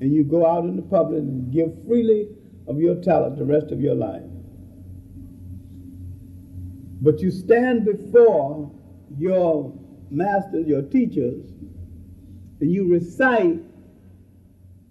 and you go out in the public and give freely of your talent the rest of your life. But you stand before your masters, your teachers, and you recite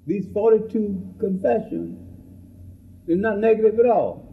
these 42 confessions. They're not negative at all.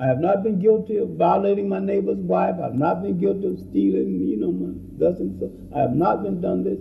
I have not been guilty of violating my neighbor's wife. I have not been guilty of stealing, you know, my thus and so. I have not been done this.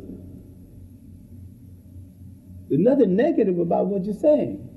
There's nothing negative about what you're saying.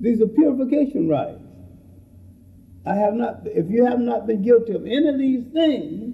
These are purification rites. I have not, if you have not been guilty of any of these things,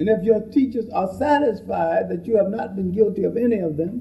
and if your teachers are satisfied that you have not been guilty of any of them,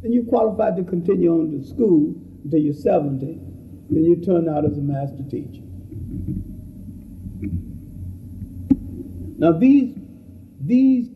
then you're qualified to continue on to school until you're 70. Then you turn out as a master teacher. Now these, these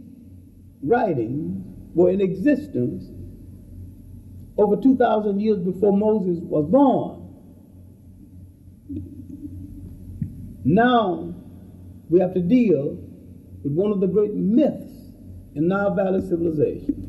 writings were in existence over 2,000 years before Moses was born. Now we have to deal with one of the great myths in Nile Valley civilization.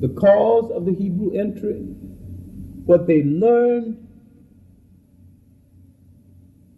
The cause of the Hebrew entry, what they learned,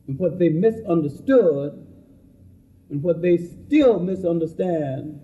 and what they misunderstood, and what they still misunderstand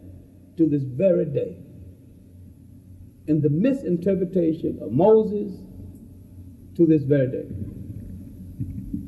to this very day. And the misinterpretation of Moses to this very day.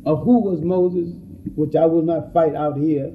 Of who was Moses, which I will not fight out here.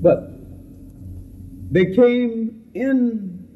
But they came in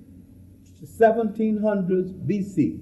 the 1700s BC.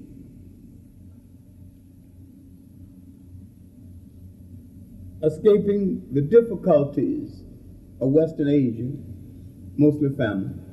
Escaping the difficulties of Western Asia, mostly famine,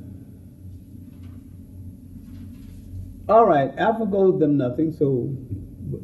All right, Africa owed them nothing, so,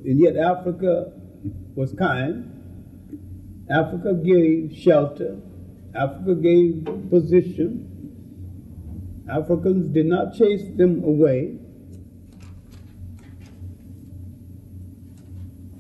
and yet Africa was kind. Africa gave shelter. Africa gave position. Africans did not chase them away.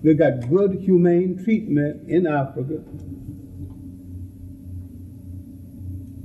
They got good, humane treatment in Africa.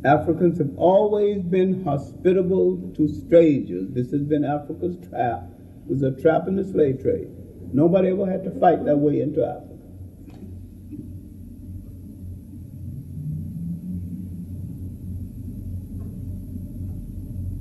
Africans have always been hospitable to strangers. This has been Africa's trap. It was a trap in the slave trade. Nobody ever had to fight their way into Africa.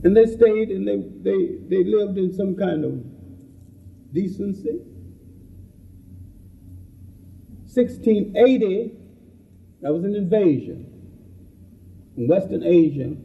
And they stayed and they, they, they lived in some kind of decency. 1680, that was an invasion in Western Asia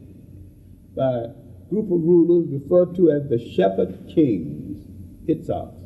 by a group of rulers referred to as the Shepherd Kings, Hittites.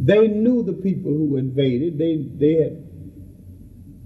They knew the people who invaded. They, they had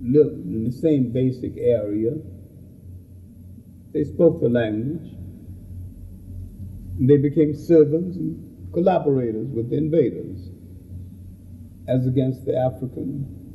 lived in the same basic area. They spoke the language. And they became servants and collaborators with the invaders as against the African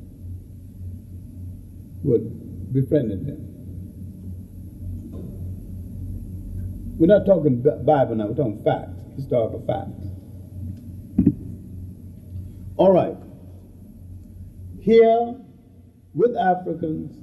who had befriended them. We're not talking Bible now, we're talking facts, historical facts. All right. Here, with Africans,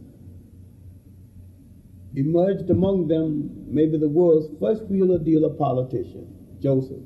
emerged among them maybe the world's first wheeler dealer politician, Joseph,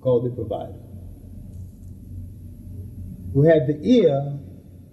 called the provider, who had the ear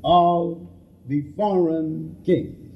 of the foreign kings.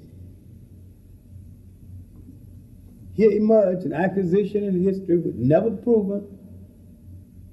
Here emerged an accusation in history with never proven,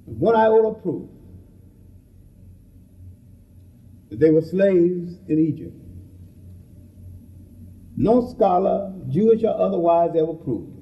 one iota proof, that they were slaves in Egypt. No scholar, Jewish or otherwise, ever proved.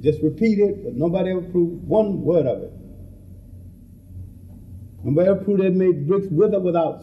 Just repeat it, but nobody ever proved one word of it. Nobody ever proved they made bricks with or without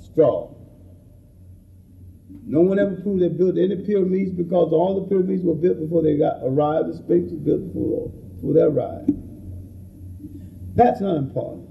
straw. No one ever proved they built any pyramids because all the pyramids were built before they got arrived. The Sphinx was built before, before they arrived. That's not important.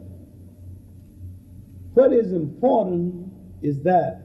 What is important is that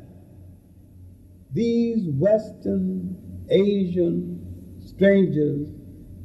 these Western Asian strangers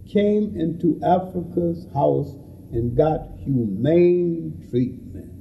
came into Africa's house and got humane treatment.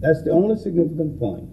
That's the only significant point.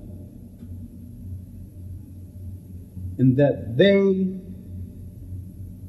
In that they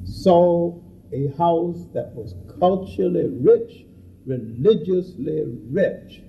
saw a house that was culturally rich, religiously rich.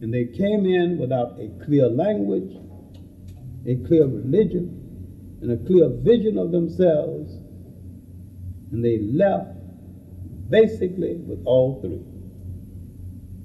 And they came in without a clear language, a clear religion, and a clear vision of themselves. And they left basically with all three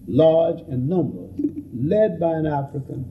large and numerous, led by an African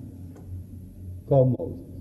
called Moses.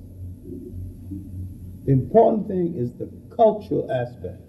The important thing is the cultural aspect,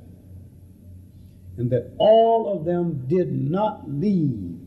and that all of them did not leave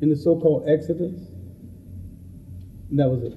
in the so called Exodus. And that was a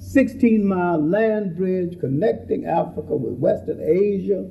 16 mile land bridge connecting Africa with Western Asia.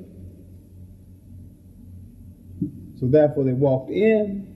So therefore, they walked in.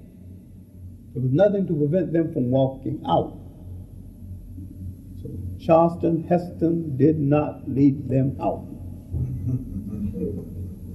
There was nothing to prevent them from walking out. So Charlton Heston did not lead them out.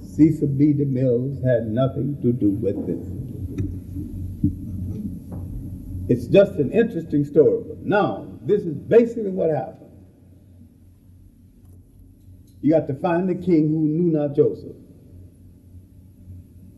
Cecil B. DeMille had nothing to do with this. It's just an interesting story. But now, this is basically what happened. You got to find the king who knew not Joseph.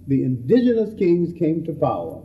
The indigenous kings came to power,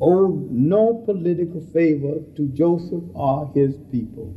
owed no political favor to Joseph or his people,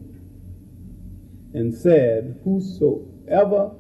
and said, Whosoever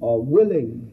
are willing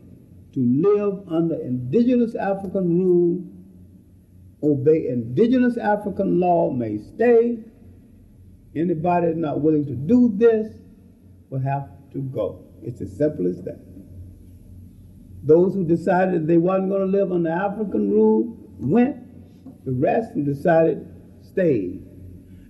to live under indigenous African rule, obey indigenous African law, may stay. Anybody not willing to do this will have to go. It's as simple as that. Those who decided they wasn't going to live under African rule went. The rest who decided stayed.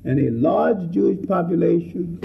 and a large Jewish population.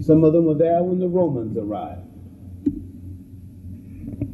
Some of them were there when the Romans arrived.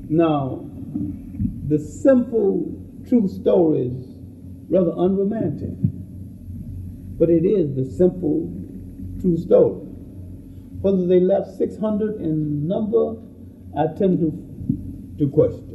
Now, the simple true story is rather unromantic, but it is the simple true story. Whether they left 600 in number, I tend to, to question.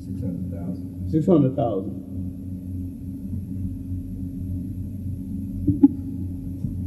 Six hundred thousand. 600,000.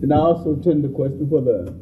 And I also tend to question whether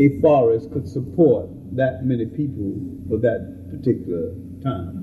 a forest could support that many people for that particular time.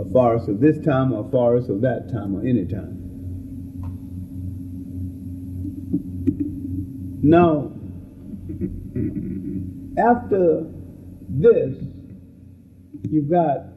A forest of this time, or a forest of that time, or any time. Now, after this, you've got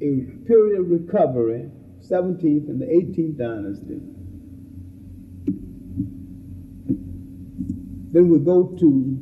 a period of recovery, 17th and the 18th dynasty. Then we go to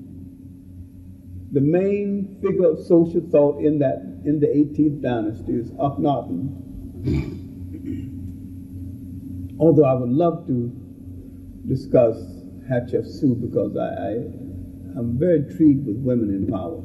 the main figure of social thought in that in the 18th dynasty is Akhenaten. Although I would love to discuss Hatshepsut because I, I I'm very intrigued with women in power,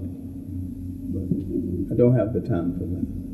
but I don't have the time for that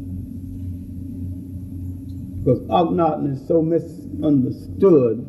because Akhenaten is so misunderstood.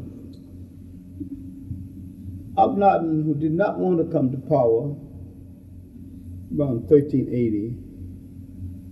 Akhenaten, who did not want to come to power around 1380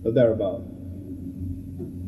or thereabout,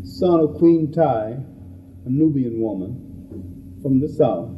son of Queen Tai, a Nubian woman from the south,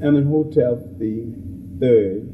Amenhotep the third,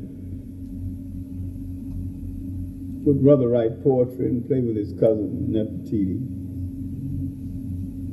would rather write poetry and play with his cousin Nefertiti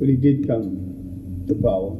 but he did come to power.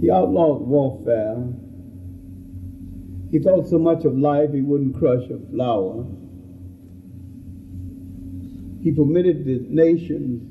He outlawed warfare. He thought so much of life he wouldn't crush a flower. He permitted the nations,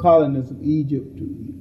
colonists of Egypt, to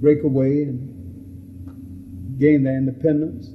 break away and gain their independence.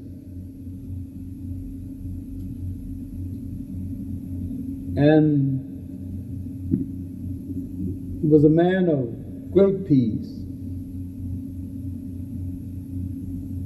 and he was a man of great peace.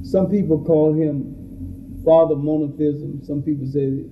Some people call him father monotheism. Some people say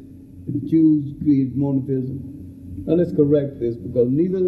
the Jews created monotheism. Now let's correct this because neither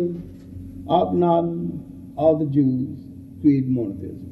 Akhenaten or the Jews created monotheism.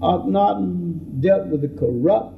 Akhenaten dealt with the corrupt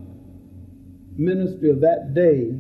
ministry of that day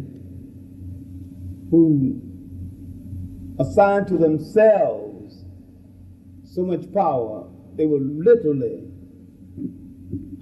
who assigned to themselves so much power, they were literally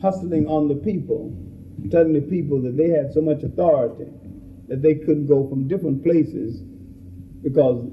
hustling on the people, telling the people that they had so much authority that they couldn't go from different places because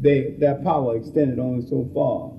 they, their power extended only so far.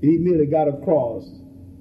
He merely got across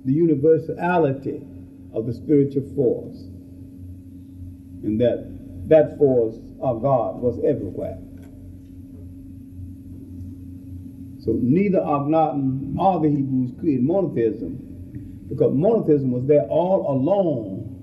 the universality of the spiritual force, and that that force of God was everywhere. So neither Akhenaten nor the Hebrews created monotheism because monotheism was there all along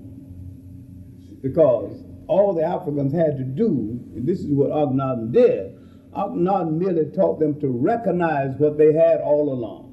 because all the Africans had to do, and this is what Akhenaten did, Akhenaten merely taught them to recognize what they had all along.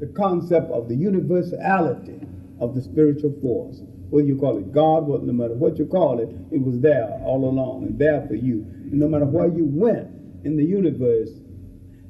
The concept of the universality of the spiritual force whether you call it God, whether, no matter what you call it, it was there all along and there for you. And no matter where you went in the universe,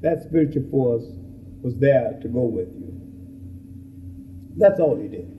that spiritual force was there to go with you. That's all he did.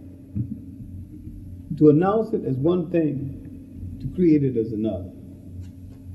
To announce it as one thing, to create it as another.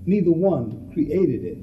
Neither one created it.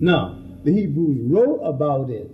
Now, the Hebrews wrote about it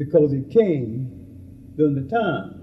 because it came during the time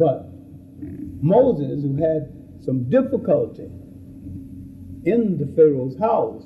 but Moses, who had some difficulty in the Pharaoh's house,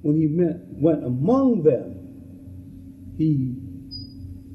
when he went among them, he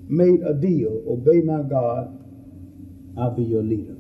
made a deal obey my God, I'll be your leader.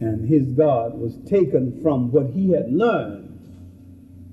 And his God was taken from what he had learned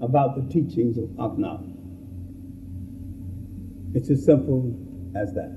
about the teachings of Akhenaten. It's as simple as that.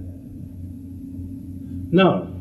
Now,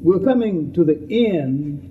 We're coming to the end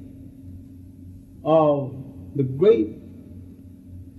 of the great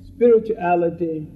spirituality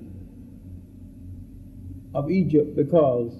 of Egypt because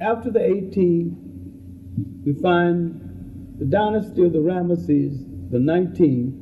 after the 18th, we find the dynasty of the Ramesses, the 19th,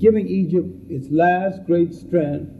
giving Egypt its last great strength,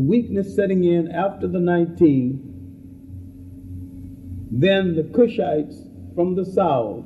the weakness setting in after the 19, then the Cushites from the south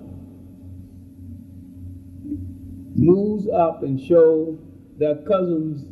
moves up and show their cousins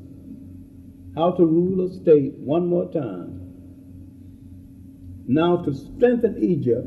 how to rule a state one more time. Now, to strengthen Egypt,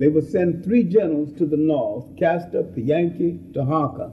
they would send three generals to the north, Kashta, Pianki, Taharka,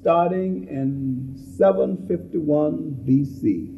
starting in 751 BC.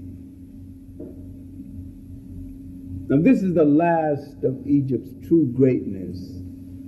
Now, this is the last of Egypt's true greatness.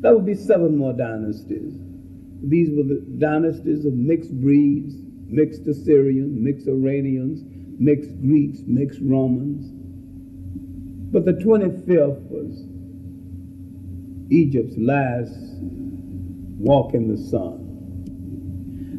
There would be seven more dynasties. These were the dynasties of mixed breeds, mixed Assyrians, mixed Iranians, mixed Greeks, mixed Romans. But the 25th was Egypt's last walk in the sun.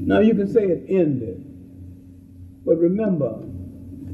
Now you can say it ended, but remember,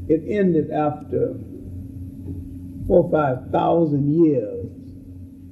it ended after four or five thousand years,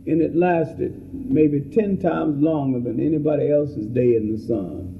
and it lasted maybe ten times longer than anybody else's day in the sun.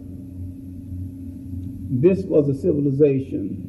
This was a civilization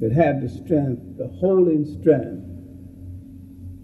that had the strength, the holding strength,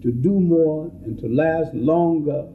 to do more and to last longer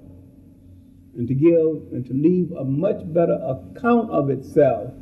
and to give and to leave a much better account of itself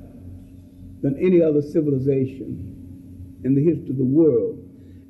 than any other civilization in the history of the world,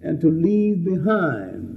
and to leave behind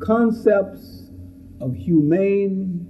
concepts of humane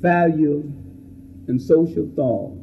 value and social thought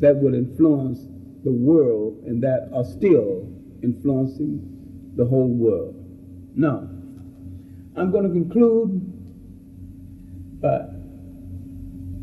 that will influence the world and that are still influencing the whole world. Now, I'm going to conclude by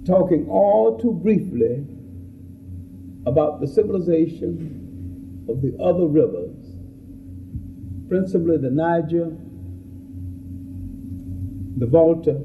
talking all too briefly about the civilization of the other rivers, principally the Niger, the Volta,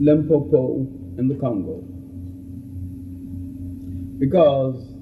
Limpopo, and the Congo. Because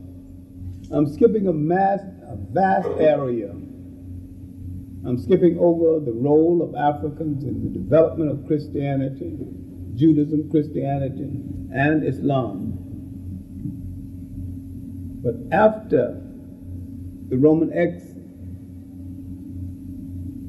I'm skipping a, mass, a vast area. I'm skipping over the role of Africans in the development of Christianity, Judaism, Christianity, and Islam. But after the Roman X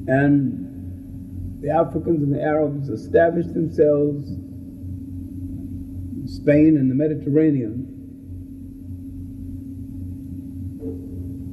and the Africans and the Arabs established themselves in Spain and the Mediterranean,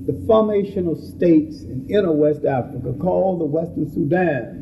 the formation of states in inner West Africa, called the Western Sudan,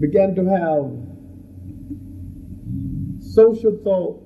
began to have social thought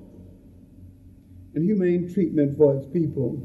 and humane treatment for its people,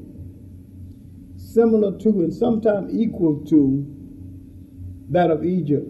similar to and sometimes equal to that of Egypt.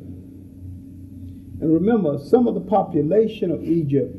And remember, some of the population of Egypt,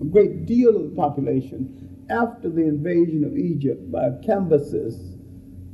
a great deal of the population, after the invasion of Egypt by Cambyses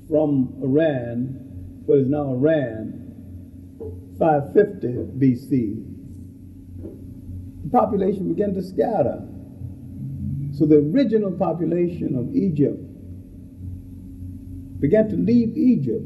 from Iran, what is now Iran, 550 BC, the population began to scatter. So the original population of Egypt began to leave Egypt.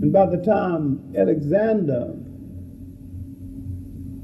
And by the time Alexander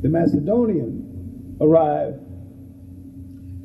the Macedonian arrived,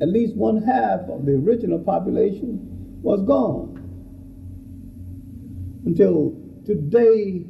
at least one half of the original population was gone. Until today,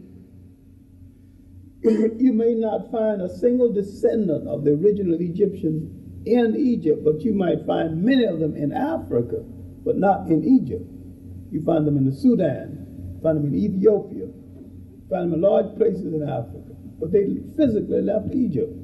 you may not find a single descendant of the original Egyptians in Egypt, but you might find many of them in Africa, but not in Egypt. You find them in the Sudan, find them in Ethiopia, find them in large places in Africa, but they physically left Egypt.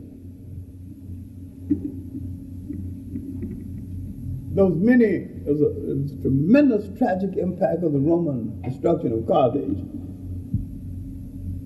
Those many, there was a, there was a tremendous tragic impact of the Roman destruction of Carthage.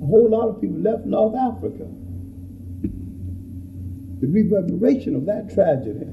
A whole lot of people left North Africa. The reverberation of that tragedy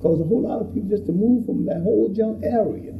caused a whole lot of people just to move from that whole junk area.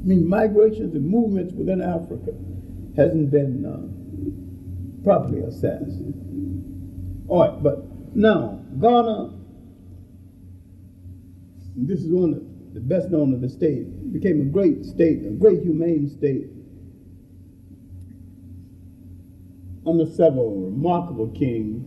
I mean, migrations and movements within Africa hasn't been uh, properly assessed. All right, but now Ghana, this is one of the best known of the state, It became a great state, a great humane state. Under several remarkable kings,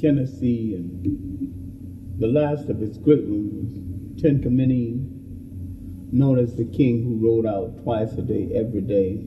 Tennessee, and the last of its great ones was Tenkamenin, known as the king who rode out twice a day, every day.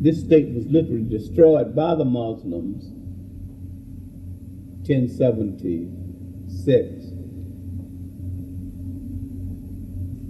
This state was literally destroyed by the Muslims 1076,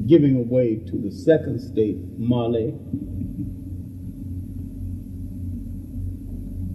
giving away to the second state, Mali.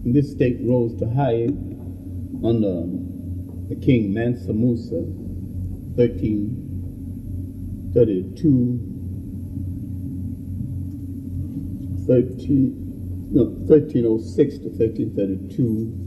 This state rose to height under the king Mansa Musa, 1332, 13, no, 1306 to 1332.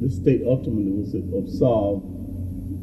The state ultimately was absorbed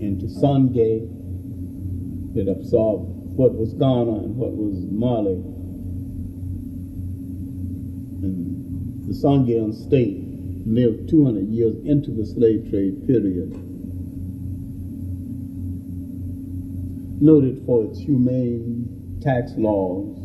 into Songhay that absorbed what was Ghana and what was Mali. And the Songhayan state lived 200 years into the slave trade period. Noted for its humane tax laws.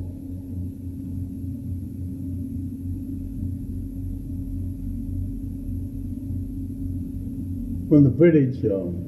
When the British uh,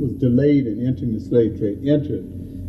was delayed in entering the slave trade, entered,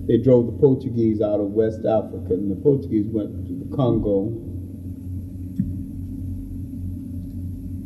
they drove the Portuguese out of West Africa, and the Portuguese went to the Congo,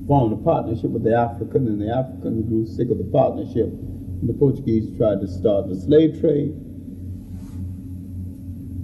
formed a partnership with the African, and the Africans grew sick of the partnership, and the Portuguese tried to start the slave trade.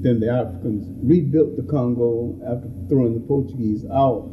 Then the Africans rebuilt the Congo after throwing the Portuguese out,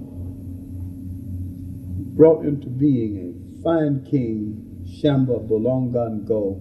brought into being a fine king, Shamba Bolongongo,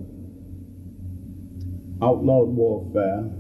outlawed warfare,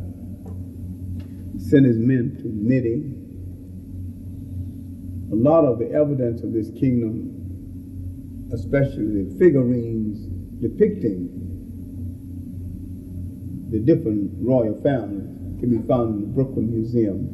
sent his men to Niti. A lot of the evidence of this kingdom, especially the figurines depicting the different royal families, can be found in the Brooklyn Museum.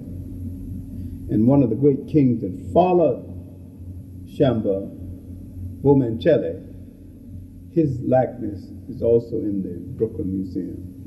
And one of the great kings that followed Shamba, Bomanchele, his likeness is also in the Brooklyn Museum.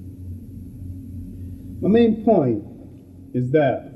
My main point is that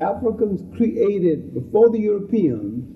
Africans created, before the Europeans,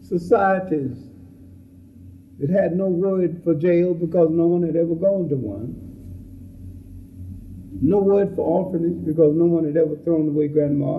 societies that had no word for jail because no one had ever gone to one. No word for orphanage because no one had ever thrown away grandma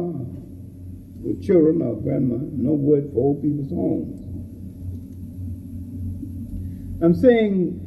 with children or grandma. No word for old people's homes. I'm saying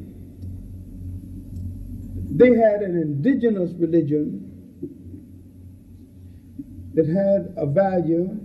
they had an indigenous religion that had a value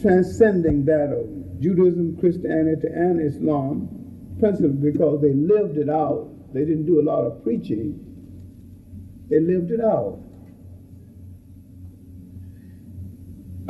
transcending that of Judaism, Christianity, and Islam, principally because they lived it out. They didn't do a lot of preaching, they lived it out.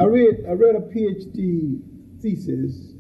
I read, I read a PhD thesis,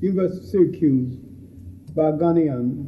University of Syracuse, by a Ghanaian,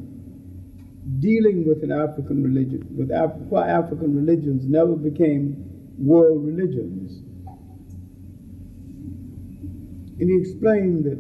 dealing with an African religion, with Af- why African religions never became world religions. And he explained that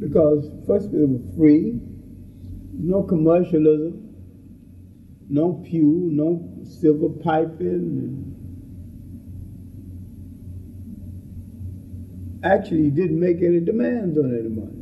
because first they were free, no commercialism, no pew, no silver piping, actually didn't make any demands on anybody.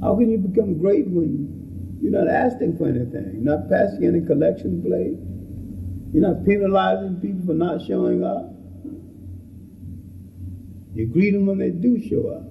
How can you become great when you're not asking for anything, not passing any collection plate, you're not penalizing people for not showing up? You greet them when they do show up.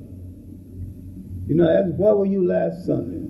You know, ask, why were you last Sunday?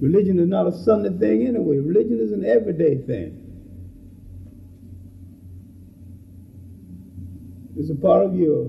Religion is not a Sunday thing anyway. Religion is an everyday thing. It's a part of your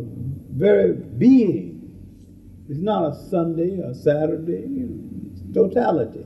very being. It's not a Sunday or Saturday, it's totality.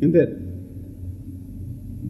And that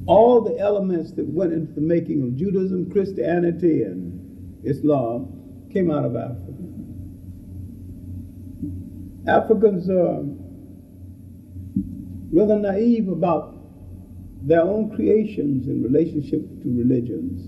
all the elements that went into the making of Judaism, Christianity, and Islam came out of Africa. Africans are rather naive about their own creations in relationship to religions.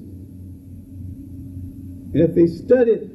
And if they studied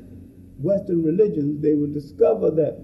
Western religions, they would discover that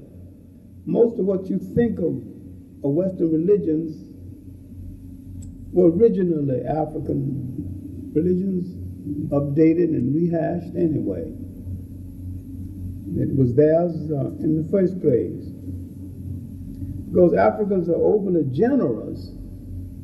most of what you think of, Western religions were originally African religions, updated and rehashed anyway. It was theirs uh, in the first place. Because Africans are overly generous,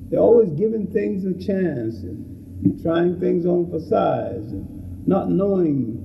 they're always giving things a chance and trying things on for size and not knowing.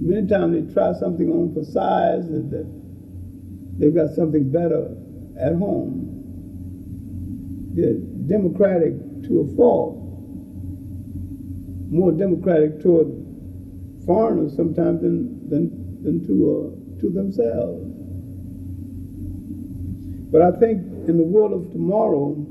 Many times they try something on for size and that they've got something better at home. They're democratic to a fault, more democratic toward foreigners sometimes than, than, than to, uh, to themselves. But I think in the world of tomorrow,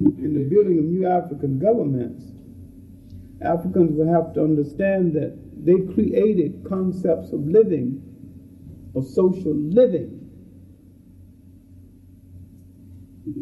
in the building of new African governments, Africans will have to understand that they created concepts of living, of social living.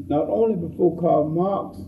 Not only before Karl Marx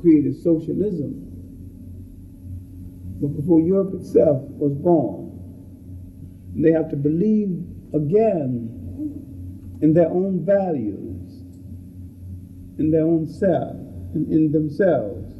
created socialism, but before Europe itself was born. They have to believe again in their own values, in their own self, and in themselves.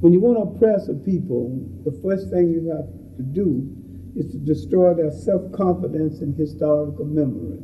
When you want to oppress a people, the first thing you have to do is to destroy their self confidence and historical memory.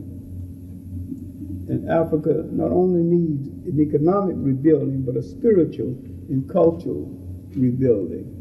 And Africa not only needs an economic rebuilding, but a spiritual and cultural rebuilding.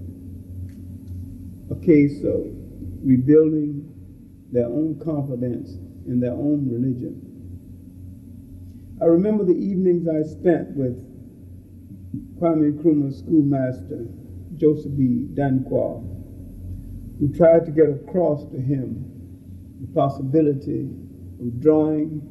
A case of rebuilding their own confidence in their own religion. I remember the evenings I spent with Kwame Nkrumah's schoolmaster, Joseph B. Danquah, who tried to get across to him the possibility of drawing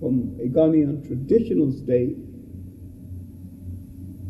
from a Ghanaian traditional state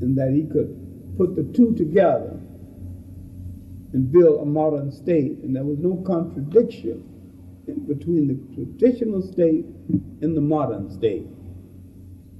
and that he could put the two together and build a modern state. And there was no contradiction between the traditional state and the modern state.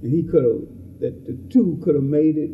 And he could have, that the two could have made it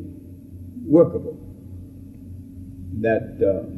workable. That uh,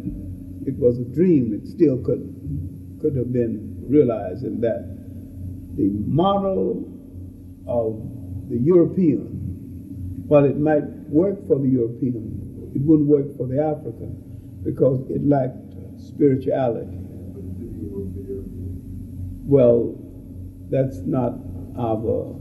it was a dream that still could, could have been realized, and that the model of the European, while it might work for the European, it wouldn't work for the African because it lacked spirituality. Well, that's not our,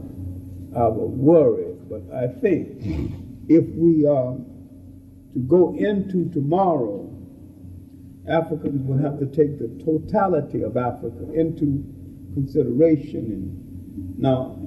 our worry, but I think if we are to go into tomorrow, Africans will have to take the totality of Africa into consideration. And now,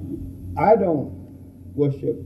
I don't worship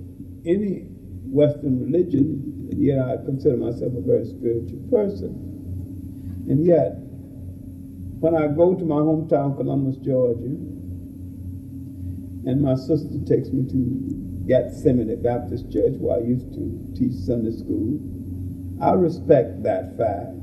any Western religion, and yet I consider myself a very spiritual person. And yet, when I go to my hometown, Columbus, Georgia, and my sister takes me to Gethsemane Baptist Church, where I used to teach Sunday school, I respect that fact.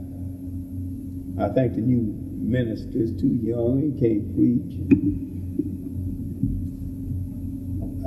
I think the new minister is too young, he can't preach.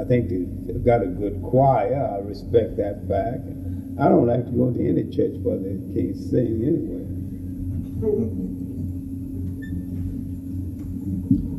I think they've got a good choir, I respect that fact. I don't like to go to any church where they can't sing anyway.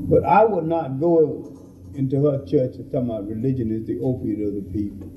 But I would not go into her church and tell my religion is the opiate of the people.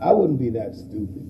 I wouldn't be that stupid.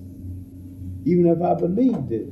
Even if I believed it,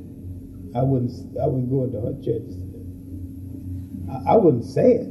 I wouldn't. I wouldn't go into her church. I, I wouldn't say it.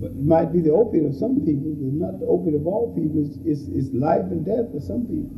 But it might be the opiate of some people, but not the opiate of all people. It's, it's, it's life and death for some people.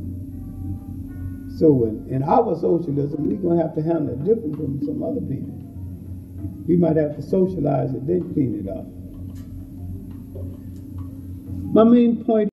So in, in our socialism, we're going to have to handle it different from some other people. We might have to socialize it, then clean it up. My main point